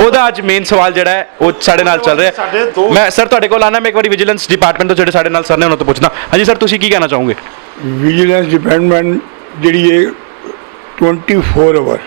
ਉਹਦਾ ਅੱਜ ਮੇਨ ਸਵਾਲ ਜਿਹੜਾ ਹੈ ਉਹ ਸਾਡੇ ਨਾਲ ਚੱਲ ਰਿਹਾ ਮੈਂ ਸਰ ਤੁਹਾਡੇ ਕੋਲ ਆਣਾ ਮੈਂ ਇੱਕ ਵਾਰੀ ਵਿਜੀਲੈਂਸ ਡਿਪਾਰਟਮੈਂਟ ਤੋਂ ਜਿਹੜੇ ਸਾਡੇ ਨਾਲ ਸਰ ਨੇ ਉਹਨਾਂ ਤੋਂ ਪੁੱਛਣਾ ਹਾਂਜੀ ਸਰ ਤੁਸੀਂ ਕੀ ਕਹਿਣਾ ਚਾਹੋਗੇ? ਵਿਜੀਲੈਂਸ ਡਿਪਾਰਟਮੈਂਟ ਜਿਹੜੀ ਹੈ 24 ਆਵਰ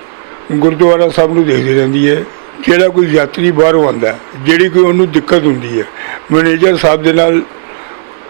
ਗੁਰਦੁਆਰਾ ਸਾਹਿਬ ਨੂੰ ਦੇਖਦੀ ਰਹਿੰਦੀ ਹੈ। ਜਿਹੜਾ ਕੋਈ ਯਾਤਰੀ ਬਾਹਰੋਂ ਆਉਂਦਾ ਹੈ, ਜਿਹੜੀ ਕੋਈ ਉਹਨੂੰ ਦਿੱਕਤ ਹੁੰਦੀ ਹੈ ਮੈਨੇਜਰ ਸਾਹਿਬ ਦੇ ਨਾਲ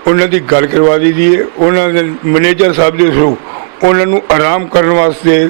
ਉਹਨਾਂ ਦੀ ਗੱਲ ਕਰਵਾ ਦਈਦੀ ਹੈ। ਉਹਨਾਂ ਦੇ ਮੈਨੇਜਰ ਸਾਹਿਬ ਦੇ ਥਰੂ ਉਹਨਾਂ ਨੂੰ ਆਰਾਮ ਕਰਨ ਵਾਸਤੇ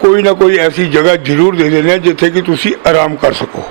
ਕੋਈ ਨਾ ਕੋਈ ਐਸੀ ਜਗ੍ਹਾ ਜ਼ਰੂਰ ਦੇ ਦਿੰਦੇ ਆ ਜਿੱਥੇ ਕਿ ਤੁਸੀਂ ਆਰਾਮ ਕਰ ਸਕੋ।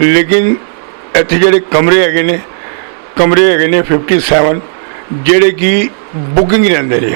ਲੇਕਿਨ ਇੱਥੇ ਜਿਹੜੇ ਕਮਰੇ ਹੈਗੇ ਨੇ, ਕਮਰੇ ਹੈਗੇ ਨੇ 57 ਜਿਹੜੇ ਕਿ ਬੁਕਿੰਗ ਰਹਿੰਦੇ ਨੇ।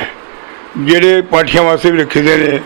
ਜਿਹੜੇ ਪਾਠੀਆਂ ਵਾਸਤੇ ਵੀ ਰੱਖੇ ਦੇ ਨੇ,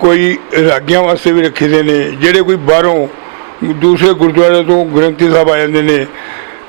ਕੋਈ ਰਾਗੀਆਂ ਵਾਸਤੇ ਵੀ ਰੱਖੇ ਦੇ ਨੇ, ਜਿਹੜੇ ਕੋਈ ਬਾਹਰੋਂ ਦੂਸਰੇ ਗੁਰਦੁਆਰੇ ਤੋਂ ਗ੍ਰੰਥੀ ਸਾਹਿਬ ਆ ਜਾਂਦੇ ਨੇ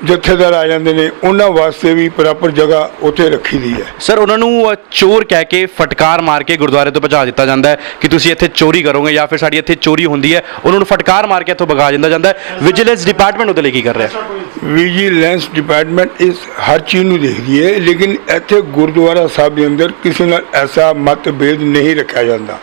ਜਥੇਦਾਰ ਆ ਜਾਂਦੇ ਨੇ ਉਹਨਾਂ ਵਾਸਤੇ ਵੀ ਪ੍ਰੋਪਰ ਜਗ੍ਹਾ ਉੱਥੇ ਰੱਖੀ ਦੀ ਹੈ। ਸਰ ਉਹਨਾਂ ਨੂੰ ਅ, ਚੋਰ ਕਹਿ ਕੇ ਫਟਕਾਰ ਮਾਰ ਕੇ ਗੁਰਦੁਆਰੇ ਤੋਂ ਭਜਾ ਦਿੱਤਾ ਜਾਂਦਾ ਹੈ ਕਿ ਤੁਸੀਂ ਇੱਥੇ ਚੋਰੀ ਕਰੋਗੇ ਜਾਂ ਫਿਰ ਸਾਡੀ ਇੱਥੇ ਚੋਰੀ ਹੁੰਦੀ ਹੈ ਉਹਨਾਂ ਨੂੰ ਫਟਕਾਰ ਮਾਰ ਕੇ ਇੱਥੋਂ ਭਗਾ ਦਿੰਦਾ ਜਾਂਦਾ ਹੈ। ਵਿਜੀਲੈਂਸ ਡਿਪਾਰਟਮੈਂਟ ਉਹਦੇ ਲਈ ਕੀ ਕਰ ਰਿਹਾ ਹੈ? ਵਿਜੀਲੈਂਸ ਡਿਪਾਰਟਮੈਂਟ ਇਸ ਹਰ ਚੀਜ਼ ਨੂੰ ਦੇਖਦੀ ਹੈ ਲੇਕਿਨ ਇੱਥੇ ਗੁਰਦੁਆਰਾ ਸਾਹਿਬ ਦੇ ਅੰਦਰ ਕਿਸੇ ਨਾਲ ਐਸਾ ਮਤਭੇਦ ਨਹੀਂ ਰੱਖਿਆ ਜਾਂਦਾ।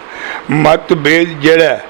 ਮਤਭੇਦ ਜਿਹੜਾ ਹੈ,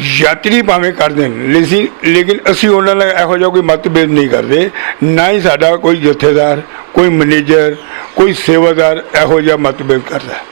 ਯਾਤਰੀ ਭਾਵੇਂ ਕਰਦੇ ਨੇ, ਲੇਕਿਨ ਲੇਕਿਨ ਅਸੀਂ ਉਹਨਾਂ ਨਾਲ ਇਹੋ ਜਿਹਾ ਕੋਈ ਮਤਭੇਦ ਨਹੀਂ ਕਰਦੇ। ਨਾ ਹੀ ਸਾਡਾ ਕੋਈ ਜਥੇਦਾਰ, ਕੋਈ ਮੈਨੇਜਰ, ਕੋਈ ਸੇਵਾਦਾਰ ਇਹੋ ਜਿਹਾ ਮਤਭੇਦ ਕਰਦਾ।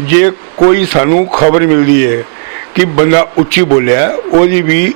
ਜੇ ਕੋਈ ਸਾਨੂੰ ਖਬਰ ਮਿਲਦੀ ਹੈ ਕਿ ਬੰਦਾ ਉੱਚੀ ਬੋਲਿਆ, ਉਹਦੀ ਵੀ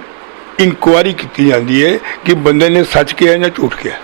ਇਨਕੁਆਇਰੀ ਕੀਤੀ ਜਾਂਦੀ ਹੈ ਕਿ ਬੰਦੇ ਨੇ ਸੱਚ ਕਿਹਾ ਜਾਂ ਝੂਠ ਕਿਹਾ।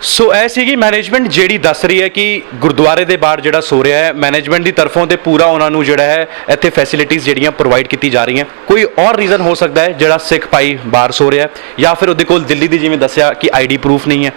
ਸੋ ਇਹ ਸੀਗੀ ਮੈਨੇਜਮੈਂਟ ਜਿਹੜੀ ਦੱਸ ਰਹੀ ਹੈ ਕਿ ਗੁਰਦੁਆਰੇ ਦੇ ਬਾਹਰ ਜਿਹੜਾ ਸੋ ਰਿਹਾ ਹੈ ਮੈਨੇਜਮੈਂਟ ਦੀ ਤਰਫੋਂ ਤੇ ਪੂਰਾ ਉਹਨਾਂ ਨੂੰ ਜਿਹੜਾ ਹੈ, ਇੱਥੇ ਫੈਸਿਲਿਟੀਆਂ ਜਿਹੜੀਆਂ ਪ੍ਰੋਵਾਈਡ ਕੀਤੀ ਜਾ ਰਹੀਆਂ। ਕੋਈ ਔਰ ਰੀਜ਼ਨ ਹੋ ਸਕਦਾ ਹੈ ਜਿਹੜਾ ਸਿੱਖ ਭਾਈ ਬਾਹਰ ਸੋ ਰਿਹਾ ਹੈ, ਜਾਂ ਫਿਰ ਉਹਦੇ ਕੋਲ ਦਿੱਲੀ ਦੀ ਜਿਵੇਂ ਦੱਸਿਆ ਕਿ ਆਈਡੀ ਪ੍ਰੂਫ ਨਹੀਂ ਹੈ,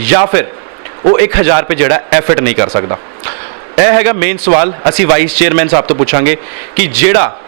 ਜਾਂ ਫਿਰ ਉਹ 1000 ਰੁਪਏ ਜਿਹੜਾ ਐਫਰਟ ਨਹੀਂ ਕਰ ਸਕਦਾ। ਇਹ ਹੈਗਾ ਮੇਨ ਸਵਾਲ। ਅਸੀਂ ਵਾਈਸ ਚੇਅਰਮੈਨ ਸਾਹਿਬ ਤੋਂ ਪੁੱਛਾਂਗੇ ਕਿ ਜਿਹੜਾ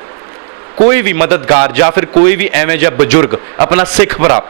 ਕੋਈ ਵੀ ਮਦਦਗਾਰ ਜਾਂ ਫਿਰ ਕੋਈ ਵੀ ਐਵੇਂ ਜਿਹਾ ਬਜ਼ੁਰਗ ਆਪਣਾ ਸਿੱਖ ਭਰਾ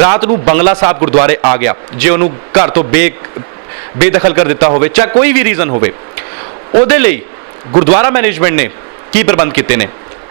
ਰਾਤ ਨੂੰ ਬੰਗਲਾ ਸਾਹਿਬ ਗੁਰਦੁਆਰੇ ਆ ਗਿਆ ਜੇ ਉਹਨੂੰ ਘਰ ਤੋਂ ਬੇ ਬੇਦਖਲ ਕਰ ਦਿੱਤਾ ਹੋਵੇ ਚਾਹੇ ਕੋਈ ਵੀ ਰੀਜ਼ਨ ਹੋਵੇ ਉਹਦੇ ਲਈ ਗੁਰਦੁਆਰਾ ਮੈਨੇਜਮੈਂਟ ਨੇ ਕੀ ਪ੍ਰਬੰਧ ਕੀਤੇ ਨੇ?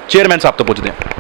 ਚੇਅਰਮੈਨ ਸਾਹਿਬ ਤੋਂ ਪੁੱਛਦੇ ਹਾਂ।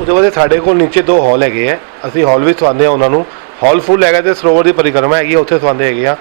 ਉਹਦੇ ਵਾਸਤੇ ਸਾਡੇ ਕੋਲ ਨੀਚੇ ਦੋ ਹਾਲ ਹੈਗੇ ਆ। ਅਸੀਂ ਹਾਲ ਵੀ ਸਵਾਉਂਦੇ ਆ ਉਹਨਾਂ ਨੂੰ। ਹਾਲ ਫੁੱਲ ਹੈਗਾ ਤੇ ਸਰੋਵਰ ਦੀ ਪਰਿਕਰਮਾ ਹੈਗੀ ਆ, ਉੱਥੇ ਸਵਾਉਂਦੇ ਹੈਗੇ ਆ।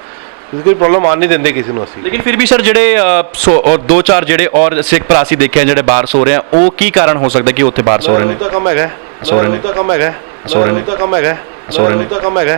ਤੁਸੀਂ ਕੋਈ ਪ੍ਰੋਬਲਮ ਆਉਣ ਨਹੀਂ ਦਿੰਦੇ ਕਿਸੇ ਨੂੰ ਅਸੀਂ। ਲੇਕਿਨ ਫਿਰ ਵੀ ਸਰ ਜਿਹੜੇ ਅ, ਸੋ- ਔਰ ਦੋ ਚਾਰ ਜਿਹੜੇ ਔਰ ਸਿੱਖ ਭਰਾ ਅਸੀਂ ਦੇਖੇ ਆ ਜਿਹੜੇ ਬਾਹਰ ਸੋ ਰਹੇ ਆ ਉਹ ਕੀ ਕਾਰਨ ਹੋ ਸਕਦਾ ਕਿ ਉੱਥੇ ਬਾਹਰ ਸੋ ਰਹੇ ਨੇ? ਦਾ ਕੰਮ ਹੈਗਾ ਸੋ ਰਹੇ ਨੇ। ਦਾ ਕੰਮ ਹੈਗਾ ਸੋ ਰਹੇ ਨੇ। ਦਾ ਕੰਮ ਹੈਗਾ ਸੋ ਰਹੇ ਨੇ। ਦਾ ਕੰਮ ਹੈਗਾ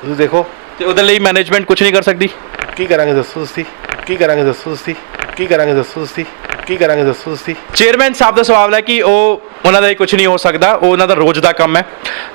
ਤੁਸੀਂ ਦੇਖੋ। ਤੇ ਉਹਦੇ ਲਈ ਮੈਨੇਜਮੈਂਟ ਕੁਝ ਨਹੀਂ ਕਰ ਸਕਦੀ? ਕੀ ਕਰਾਂਗੇ ਦੱਸੋ ਤੁਸੀਂ? ਕੀ ਕਰਾਂਗੇ ਦੱਸੋ ਤੁਸੀਂ? ਕੀ ਕਰਾਂਗੇ ਦੱਸੋ ਤੁਸੀਂ? ਕੀ ਕਰਾਂਗੇ ਦੱਸੋ ਤੁਸੀਂ? ਚੇਅਰਮੈਨ ਸਾਹਿਬ ਦਾ ਸਵਾਲ ਹੈ ਕਿ ਉਹ, ਉਹਨਾਂ ਦਾ ਕੁਝ ਨਹੀਂ ਹੋ ਸਕਦਾ, ਉਹ ਉਹਨਾਂ ਦਾ ਰੋਜ਼ ਦਾ ਕੰਮ ਹੈ।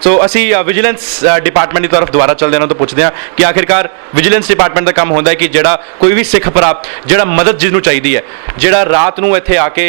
ਸੋ ਅਸੀਂ ਵਿਜੀਲੈਂਸ ਡਿਪਾਰਟਮੈਂਟ ਦੀ ਤਰਫ ਦੁਬਾਰਾ ਚੱਲਦੇ ਉਹਨਾਂ ਤੋਂ ਪੁੱਛਦੇ ਹਾਂ ਕਿ ਆਖਿਰਕਾਰ ਵਿਜੀਲੈਂਸ ਡਿਪਾਰਟਮੈਂਟ ਦਾ ਕੰਮ ਹੁੰਦਾ ਹੈ ਕਿ ਜਿਹੜਾ ਕੋਈ ਵੀ ਸਿੱਖ ਭਰਾ ਜਿਹੜਾ ਮਦਦ ਜਿਸ ਨੂੰ ਚਾਹੀਦੀ ਹੈ, ਜਿਹੜਾ ਰਾਤ ਨੂੰ ਇੱਥੇ ਆ ਕੇ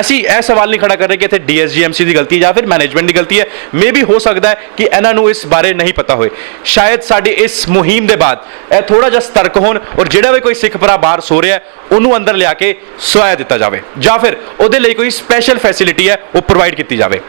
ਅਸੀਂ ਇਹ ਸਵਾਲ ਨਹੀਂ ਖੜਾ ਕਰ ਰਹੇ ਕਿ ਇੱਥੇ ਡੀਐਸਜੀਐਮਸੀ ਦੀ ਗਲਤੀ ਜਾਂ ਫਿਰ ਮੈਨੇਜਮੈਂਟ ਦੀ ਗਲਤੀ ਹੈ। ਮੇ ਵੀ ਹੋ ਸਕਦਾ ਹੈ ਕਿ ਇਹਨਾਂ ਨੂੰ ਇਸ ਬਾਰੇ ਨਹੀਂ ਪਤਾ ਹੋਵੇ ਸ਼ਾਇਦ ਸਾਡੀ ਇਸ ਮੁਹਿੰਮ ਦੇ ਬਾਅਦ ਇਹ ਥੋੜਾ ਜਿਹਾ ਸਤਰਕ ਹੋਣ ਔਰ ਜਿਹੜਾ ਵੀ ਕੋਈ ਸਿੱਖ ਭਰਾ ਬਾਹਰ ਸੋ ਰਿਹਾ ਉਹਨੂੰ ਅੰਦਰ ਲਿਆ ਕੇ ਸੁਆਇਆ ਦਿੱਤਾ ਜਾਵੇ ਜਾਂ ਫਿਰ ਉਹਦੇ ਲਈ ਕੋਈ ਸਪੈਸ਼ਲ ਫੈਸਿਲਿਟੀ ਹੈ, ਉਹ ਪ੍ਰੋਵਾਈਡ ਕੀਤੀ ਜਾਵੇ।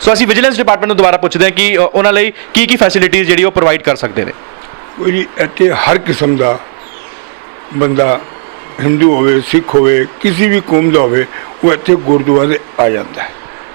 ਸੋ ਅਸੀਂ ਵਿਜੀਲੈਂਸ ਡਿਪਾਰਟਮੈਂਟ ਨੂੰ ਦੁਬਾਰਾ ਪੁੱਛਦੇ ਹਾਂ ਕਿ ਉਹਨਾਂ ਲਈ ਕੀ ਕੀ ਫੈਸਿਲਿਟੀਜ਼ ਜਿਹੜੀ ਉਹ ਪ੍ਰੋਵਾਈਡ ਕਰ ਸਕਦੇ ਨੇ। ਕੋਈ ਇੱਥੇ ਹਰ ਕਿਸਮ ਦਾ ਬੰਦਾ ਹਿੰਦੂ ਹੋਵੇ ਸਿੱਖ ਹੋਵੇ, ਕਿਸੇ ਵੀ ਕੌਮ ਦਾ ਹੋਵੇ, ਉਹ ਇੱਥੇ ਗੁਰਦੁਆਰੇ ਆ ਜਾਂਦਾ ਹੈ।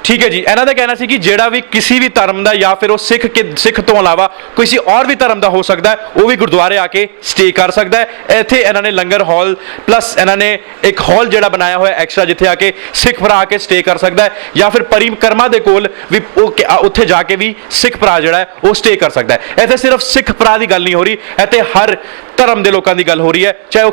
ਠੀਕ ਹੈ ਜੀ, ਇਹਨਾਂ ਦਾ ਕਹਿਣਾ ਸੀ ਕਿ ਜਿਹੜਾ ਵੀ ਕਿਸੇ ਵੀ ਧਰਮ ਦਾ ਜਾਂ ਫਿਰ ਉਹ ਸਿੱਖ ਕੇ, ਸਿੱਖ ਤੋਂ ਇਲਾਵਾ ਕਿਸੇ ਔਰ ਵੀ ਧਰਮ ਦਾ ਹੋ ਸਕਦਾ ਹੈ, ਉਹ ਵੀ ਗੁਰਦੁਆਰੇ ਆ ਕੇ ਸਟੇ ਕਰ ਸਕਦਾ ਹੈ। ਇੱਥੇ ਇਹਨਾਂ ਨੇ ਲੰਗਰ ਹਾਲ ਪਲੱਸ ਇਹਨਾਂ ਨੇ ਇੱਕ ਹਾਲ ਜਿਹੜਾ ਬਣਾਇਆ ਹੋਇਆ ਐਕਸਟਰਾ ਜਿੱਥੇ ਆ ਕੇ ਸਿੱਖ ਭਰਾ ਆ ਕੇ ਸਟੇ ਕਰ ਸਕਦਾ ਹੈ ਜਾਂ ਫਿਰ ਪਰਿਕਰਮਾ ਦੇ ਕੋਲ ਵੀ ਉਹ ਉੱਥੇ ਜਾ ਕੇ ਵੀ ਸਿੱਖ ਭਰਾ ਜਿਹੜਾ ਹੈ, ਉਹ ਸਟੇ ਕਰ ਸਕਦਾ ਹੈ। ਇੱਥੇ ਸਿਰਫ ਸਿੱਖ ਭਰਾ ਦੀ ਗੱਲ ਨਹੀਂ ਹੋ ਰਹੀ, ਇੱਥੇ ਹਰ ਧਰਮ ਦੇ ਲੋਕਾਂ ਦੀ ਗੱਲ ਹੋ ਰਹੀ ਹੈ ਚਾਹੇ ਉਹ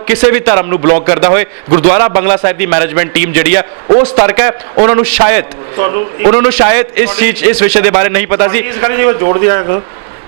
ਕਿਸੇ ਵੀ ਧਰਮ ਨੂੰ ਬਿਲੋਂਗ ਕਰਦਾ ਹੋਏ। ਗੁਰਦੁਆਰਾ ਬੰਗਲਾ ਸਾਹਿਬ ਦੀ ਮੈਨੇਜਮੈਂਟ ਟੀਮ ਜਿਹੜੀ ਹੈ ਉਹ ਸਤਰਕ ਹੈ। ਉਹਨਾਂ ਨੂੰ ਸ਼ਾਇਦ ਉਹਨਾਂ ਨੂੰ ਸ਼ਾਇਦ ਇਸ ਚੀਜ਼ ਇਸ ਵਿਸ਼ੇ ਦੇ ਬਾਰੇ ਨਹੀਂ ਪਤਾ ਸੀ। ਇਸ ਗੱਲ ਜਿਵੇਂ ਜੋੜ ਦਿਆਂ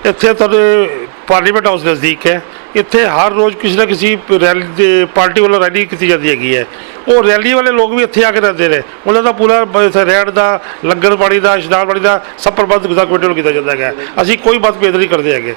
ਇੱਥੇ ਤੁਹਾਡੇ ਪਾਰਲੀਮੈਂਟ ਹਾਊਸ ਨਜ਼ਦੀਕ ਹੈ। ਇੱਥੇ ਹਰ ਰੋਜ਼ ਕਿਸੇ ਨਾ ਕਿਸੇ ਰੈਲੀ ਦੇ ਪਾਰਟੀ ਵੱਲੋਂ ਰੈਲੀ ਕੀਤੀ ਜਾਂਦੀ ਹੈਗੀ ਹੈ। ਉਹ ਰੈਲੀ ਵਾਲੇ ਲੋਕ ਵੀ ਇੱਥੇ ਆ ਕੇ ਰਹਿੰਦੇ ਨੇ। ਉਹਨਾਂ ਦਾ ਪੂਰਾ ਰਹਿਣ ਦਾ ਲੰਗਰ ਪਾਣੀ ਦਾ ਇਸ਼ਨਾਨ ਪਾਣੀ ਦਾ ਸਭ ਪ੍ਰਬੰਧ ਗੁਰਦੁਆਰਾ ਕਮੇਟੀ ਵੱਲੋਂ ਕੀਤਾ ਜਾਂਦਾ ਹੈਗਾ। ਅਸੀਂ ਕੋਈ ਮਤਭੇਦ ਨਹੀਂ ਕਰਦੇ ਹੈਗੇ।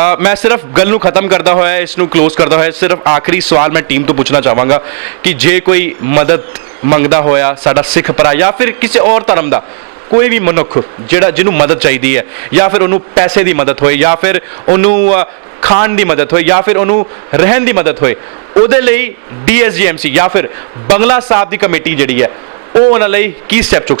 ਮੈਂ ਸਿਰਫ ਗੱਲ ਨੂੰ ਖਤਮ ਕਰਦਾ ਹੋਇਆ, ਇਸ ਨੂੰ ক্লোਜ਼ ਕਰਦਾ ਹੋਇਆ, ਸਿਰਫ ਆਖਰੀ ਸਵਾਲ ਮੈਂ ਟੀਮ ਤੋਂ ਪੁੱਛਣਾ ਚਾਹਾਂਗਾ ਕਿ ਜੇ ਕੋਈ ਮਦਦ ਮੰਗਦਾ ਹੋਇਆ ਸਾਡਾ ਸਿੱਖ ਭਰਾ ਜਾਂ ਫਿਰ ਕਿਸੇ ਹੋਰ ਧਰਮ ਦਾ, ਕੋਈ ਵੀ ਮਨੁੱਖ ਜਿਹੜਾ ਜਿਹਨੂੰ ਮਦਦ ਚਾਹੀਦੀ ਹੈ, ਜਾਂ ਫਿਰ ਉਹਨੂੰ ਪੈਸੇ ਦੀ ਮਦਦ ਹੋਏ, ਜਾਂ ਫਿਰ ਉਹਨੂੰ ਖਾਣ ਦੀ ਮਦਦ ਹੋਏ, ਜਾਂ ਫਿਰ ਉਹਨੂੰ ਰਹਿਣ ਦੀ ਮਦਦ ਹੋਏ, ਉਹਦੇ ਲਈ ਡੀਐਸਜੀਐਮਸੀ ਜਾਂ ਫਿਰ ਬੰਗਲਾ ਸਾਹਿਬ ਦੀ ਕਮੇਟੀ ਜਿਹੜੀ ਹੈ, ਉਹ ਉਹਨਾਂ ਲਈ ਕੀ ਸਟੈਪ ਚੁੱਕ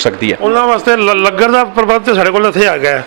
ਸਕਦੀ ਹੈ ਉਹਨਾਂ ਵਾਸਤੇ ਲ- ਲੰਗਰ ਦਾ ਪ੍ਰਬੰਧ ਤੇ ਸਾਡੇ ਕੋਲ ਇੱਥੇ ਹੈਗਾ ਹੈ।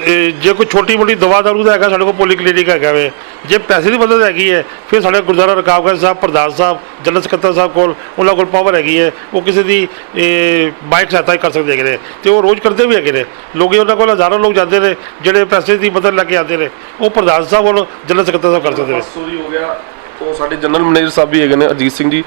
ਇਹ ਜੇ ਕੋਈ ਛੋਟੀ ਮੋਟੀ ਦਵਾ ਦਾਰੂ ਦਾ ਹੈਗਾ ਸਾਡੇ ਕੋਲ ਪੋਲੀ ਕਲੀਨਿਕ ਹੈਗਾ ਵੇ, ਜੇ ਪੈਸੇ ਦੀ ਮਦਦ ਹੈਗੀ ਹੈ, ਫਿਰ ਸਾਡੇ ਗੁਰਦੁਆਰਾ ਰਕਾਬਗੰਜ ਸਾਹਿਬ, ਪ੍ਰਧਾਨ ਸਾਹਿਬ, ਜਨਰਲ ਸਕੱਤਰ ਸਾਹਿਬ ਕੋਲ, ਉਹਨਾਂ ਕੋਲ ਪਾਵਰ ਹੈਗੀ ਹੈ, ਉਹ ਕਿਸੇ ਦੀ ਬਾਈਕ ਸਹਾਇਤਾ ਕਰ ਸਕਦੇ ਹੈਗੇ ਨੇ, ਤੇ ਉਹ ਰੋਜ਼ ਕਰਦੇ ਵੀ ਹੈਗੇ ਨੇ, ਲੋਕੀ ਉਹਨਾਂ ਕੋਲ ਹਜ਼ਾਰਾਂ ਲੋਕ ਜਾਂਦੇ ਨੇ, ਜਿਹੜੇ ਪੈਸੇ ਦੀ ਮਦਦ ਲੈ ਕੇ ਆਉਂਦੇ ਨੇ, ਉਹ ਪ੍ਰਧਾਨ ਸਾਹਿਬ ਕੋਲ ਜਨਰਲ ਸਕੱਤਰ ਸਾਹਿਬ ਕਰ ਸਕਦੇ ਨੇ। ਸੂਰੀ ਹੋ ਗਿਆ, ਉਹ ਸਾਡੇ ਜਨਰਲ ਮੈਨੇਜਰ ਸਾਹਿਬ ਵੀ ਹੈਗੇ ਨੇ, ਅਜੀਤ ਸਿੰਘ ਜੀ,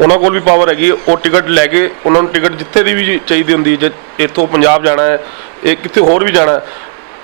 ਉਹਨਾਂ ਕੋਲ ਵੀ ਪਾਵਰ ਹੈਗੀ ਉਹ ਟਿਕਟ ਲੈ ਕੇ, ਉਹਨਾਂ ਨੂੰ ਟਿਕਟ ਜਿੱਥੇ ਦੀ ਵੀ ਚਾਹੀਦੀ ਹੁੰਦੀ ਜੇ ਇੱਥੋਂ ਪੰਜਾਬ ਜਾਣਾ ਹੈ, ਇਹ ਕਿਤੇ ਹੋਰ ਵੀ ਜਾਣਾ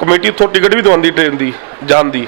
ਕਮੇਟੀ ਇੱਥੋਂ ਟਿਕਟ ਵੀ ਦਵਾਉਂਦੀ ਟ੍ਰੇਨ ਦੀ, ਜਾਣ ਦੀ।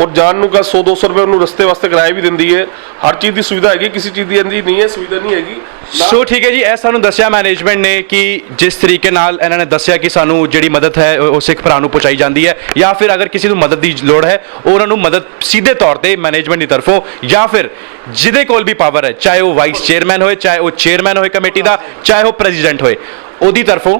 ਔਰ ਜਾਣ ਨੂੰ ਕਾ 100 200 ਰੁਪਏ ਉਹਨੂੰ ਰਸਤੇ ਵਾਸਤੇ ਕਿਰਾਇਆ ਵੀ ਦਿੰਦੀ ਹੈ। ਹਰ ਚੀਜ਼ ਦੀ ਸੁਵਿਧਾ ਹੈਗੀ, ਕਿਸੇ ਚੀਜ਼ ਦੀ ਇੰਦੀ ਨਹੀਂ ਹੈ, ਸੁਵਿਧਾ ਨਹੀਂ ਹੈਗੀ। ਸੋ ਠੀਕ ਹੈ ਜੀ, ਇਹ ਸਾਨੂੰ ਦੱਸਿਆ ਮੈਨੇਜਮੈਂਟ ਨੇ ਕਿ ਜਿਸ ਤਰੀਕੇ ਨਾਲ ਇਹਨਾਂ ਨੇ ਦੱਸਿਆ ਕਿ ਸਾਨੂੰ ਜਿਹੜੀ ਮਦਦ ਹੈ, ਉਹ ਉਹ ਸਿੱਖ ਭਰਾ ਨੂੰ ਪਹੁੰਚਾਈ ਜਾਂਦੀ ਹੈ, ਜਾਂ ਫਿਰ ਅਗਰ ਕਿਸੇ ਨੂੰ ਮਦਦ ਦੀ ਲੋੜ ਹੈ ਉਹ ਉਹਨਾਂ ਨੂੰ ਮਦਦ ਸਿੱਧੇ ਤੌਰ ਤੇ ਮੈਨੇਜਮੈਂਟ ਦੀ ਤਰਫੋਂ, ਜਾਂ ਫਿਰ ਜਿਹਦੇ ਕੋਲ ਵੀ ਪਾਵਰ ਹੈ, ਚਾਹੇ ਉਹ ਵਾਈਸ ਚੇਅਰਮੈਨ ਹੋਏ, ਚਾਹੇ ਉਹ ਚੇਅਰਮੈਨ ਹੋਏ ਕਮੇਟੀ ਦਾ, ਚਾਹੇ ਉਹ ਪ੍ਰੈਜ਼ੀਡੈਂਟ ਹੋਏ, ਉਹਦੀ ਤਰਫੋਂ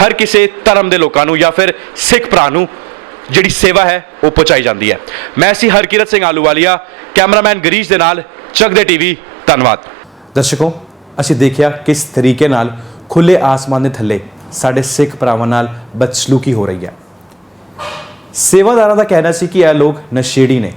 ਹਰ ਕਿਸੇ ਧਰਮ ਦੇ ਲੋਕਾਂ ਨੂੰ ਜਾਂ ਫਿਰ ਸਿੱਖ ਭਰਾ ਨੂੰ ਜਿਹੜੀ ਸੇਵਾ ਹੈ, ਉਹ ਪਹੁੰਚਾਈ ਜਾਂਦੀ ਹੈ। ਮੈਂ ਸੀ ਹਰਕਿਰਤ ਸਿੰਘ ਆਲੂਵਾਲੀਆ, ਕੈਮਰਾਮੈਨ ਗਰੀਸ਼ ਦੇ ਨਾਲ ਚੱਕਦੇ ਟੀਵੀ, ਧੰਨਵਾਦ। ਦਰਸ਼ਕੋ, ਅਸੀਂ ਦੇਖਿਆ ਕਿਸ ਤਰੀਕੇ ਨਾਲ ਖੁੱਲੇ ਆਸਮਾਨ ਦੇ ਥੱਲੇ ਸਾਡੇ ਸਿੱਖ ਭਰਾਵਾਂ ਨਾਲ ਬਦਸਲੂਕੀ ਹੋ ਰਹੀ ਹੈ। ਸੇਵਾਦਾਰਾਂ ਦਾ ਕਹਿਣਾ ਸੀ ਕਿ ਇਹ ਲੋਕ ਨਸ਼ੇੜੀ ਨੇ।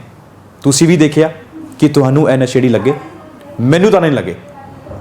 ਤੁਸੀਂ ਵੀ ਦੇਖਿਆ ਕਿ ਤੁਹਾਨੂੰ ਇਹ ਨਸ਼ੇੜੀ ਲੱਗੇ? ਮੈਨੂੰ ਤਾਂ ਨਹੀਂ ਲੱਗੇ।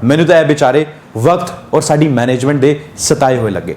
ਮੈਨੂੰ ਤਾਂ ਇਹ ਵਿਚਾਰੇ ਵਕਤ ਔਰ ਸਾਡੀ ਮੈਨੇਜਮੈਂਟ ਦੇ ਸਤਾਏ ਹੋਏ ਲੱਗੇ।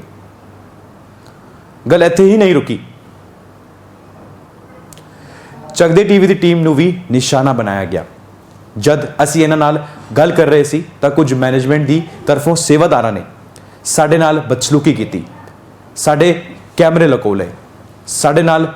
ਗੱਲ ਇੱਥੇ ਹੀ ਨਹੀਂ ਰੁਕੀ। ਚਗਦੇ ਟੀਵੀ ਦੀ ਟੀਮ ਨੂੰ ਵੀ ਨਿਸ਼ਾਨਾ ਬਣਾਇਆ ਗਿਆ। ਜਦ ਅਸੀਂ ਇਹਨਾਂ ਨਾਲ ਗੱਲ ਕਰ ਰਹੇ ਸੀ, ਤਾਂ ਕੁਝ ਮੈਨੇਜਮੈਂਟ ਦੀ ਤਰਫੋਂ ਸੇਵਾਦਾਰਾਂ ਨੇ ਸਾਡੇ ਨਾਲ ਬਦਸਲੂਕੀ ਕੀਤੀ। ਸਾਡੇ ਕੈਮਰੇ ਲਕੋ ਲਏ। ਸਾਡੇ ਨਾਲ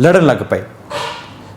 ਲੜਨ ਲੱਗ ਪਏ।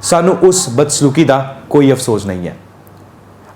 ਸਾਨੂੰ ਉਸ ਬਦਸਲੂਕੀ ਦਾ ਕੋਈ ਅਫਸੋਸ ਨਹੀਂ ਹੈ।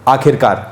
ਆਖਿਰਕਾਰ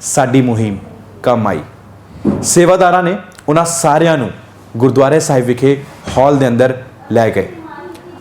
ਸਾਡੀ ਮੁਹਿੰਮ ਕੰਮ ਆਈ। ਸੇਵਾਦਾਰਾਂ ਨੇ ਉਹਨਾਂ ਸਾਰਿਆਂ ਨੂੰ ਗੁਰਦੁਆਰੇ ਸਾਹਿਬ ਵਿਖੇ ਹਾਲ ਦੇ ਅੰਦਰ ਲੈ ਗਏ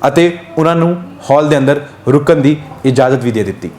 ਅਤੇ ਉਹਨਾਂ ਨੂੰ ਹਾਲ ਦੇ ਅੰਦਰ ਰੁਕਣ ਦੀ ਇਜਾਜ਼ਤ ਵੀ ਦੇ ਦਿੱਤੀ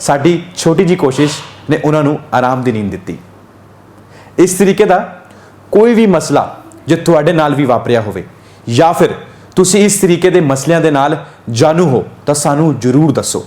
ਸਾਡੀ ਛੋਟੀ ਜੀ ਕੋਸ਼ਿਸ਼ ਨੇ ਉਹਨਾਂ ਨੂੰ ਆਰਾਮ ਦੀ ਨੀਂਦ ਦਿੱਤੀ ਇਸ ਤਰੀਕੇ ਦਾ ਕੋਈ ਵੀ ਮਸਲਾ ਜੇ ਤੁਹਾਡੇ ਨਾਲ ਵੀ ਵਾਪਰਿਆ ਹੋਵੇ ਜਾਂ ਫਿਰ ਤੁਸੀਂ ਇਸ ਤਰੀਕੇ ਦੇ ਮਸਲਿਆਂ ਦੇ ਨਾਲ ਜਾਣੂ ਹੋ ਤਾਂ ਸਾਨੂੰ ਜ਼ਰੂਰ ਦੱਸੋ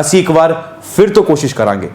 ਅਸੀਂ ਇੱਕ ਵਾਰ ਫਿਰ ਤੋਂ ਕੋਸ਼ਿਸ਼ ਕਰਾਂਗੇ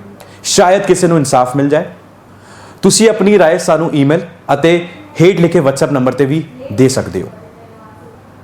ਸ਼ਾਇਦ ਕਿਸੇ ਨੂੰ ਇਨਸਾਫ ਮਿਲ ਜਾਏ ਤੁਸੀਂ ਆਪਣੀ رائے ਸਾਨੂੰ ਈਮੇਲ ਅਤੇ ਹੇਠ ਲਿਖੇ WhatsApp ਨੰਬਰ ਤੇ ਵੀ ਦੇ ਸਕਦੇ ਹੋ।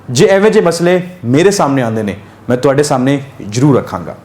ਜੇ ਐਵੇਂ ਜਿਹੇ ਮਸਲੇ ਮੇਰੇ ਸਾਹਮਣੇ ਆਉਂਦੇ ਨੇ, ਮੈਂ ਤੁਹਾਡੇ ਸਾਹਮਣੇ ਜ਼ਰੂਰ ਰੱਖਾਂਗਾ।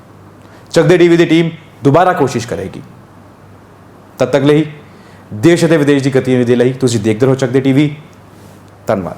ਚੱਕਦੇ ਟੀਵੀ ਦੀ ਟੀਮ ਦੁਬਾਰਾ ਕੋਸ਼ਿਸ਼ ਕਰੇਗੀ। ਤਦ ਤੱਕ ਲਈ ਦੇਸ਼ ਅਤੇ ਵਿਦੇਸ਼ ਦੀ ਗਤੀਵਿਧੀ ਲਈ ਤੁਸੀਂ ਦੇਖਦੇ ਰਹੋ ਚੱਕਦੇ ਟੀਵੀ। ਧੰਨਵਾਦ।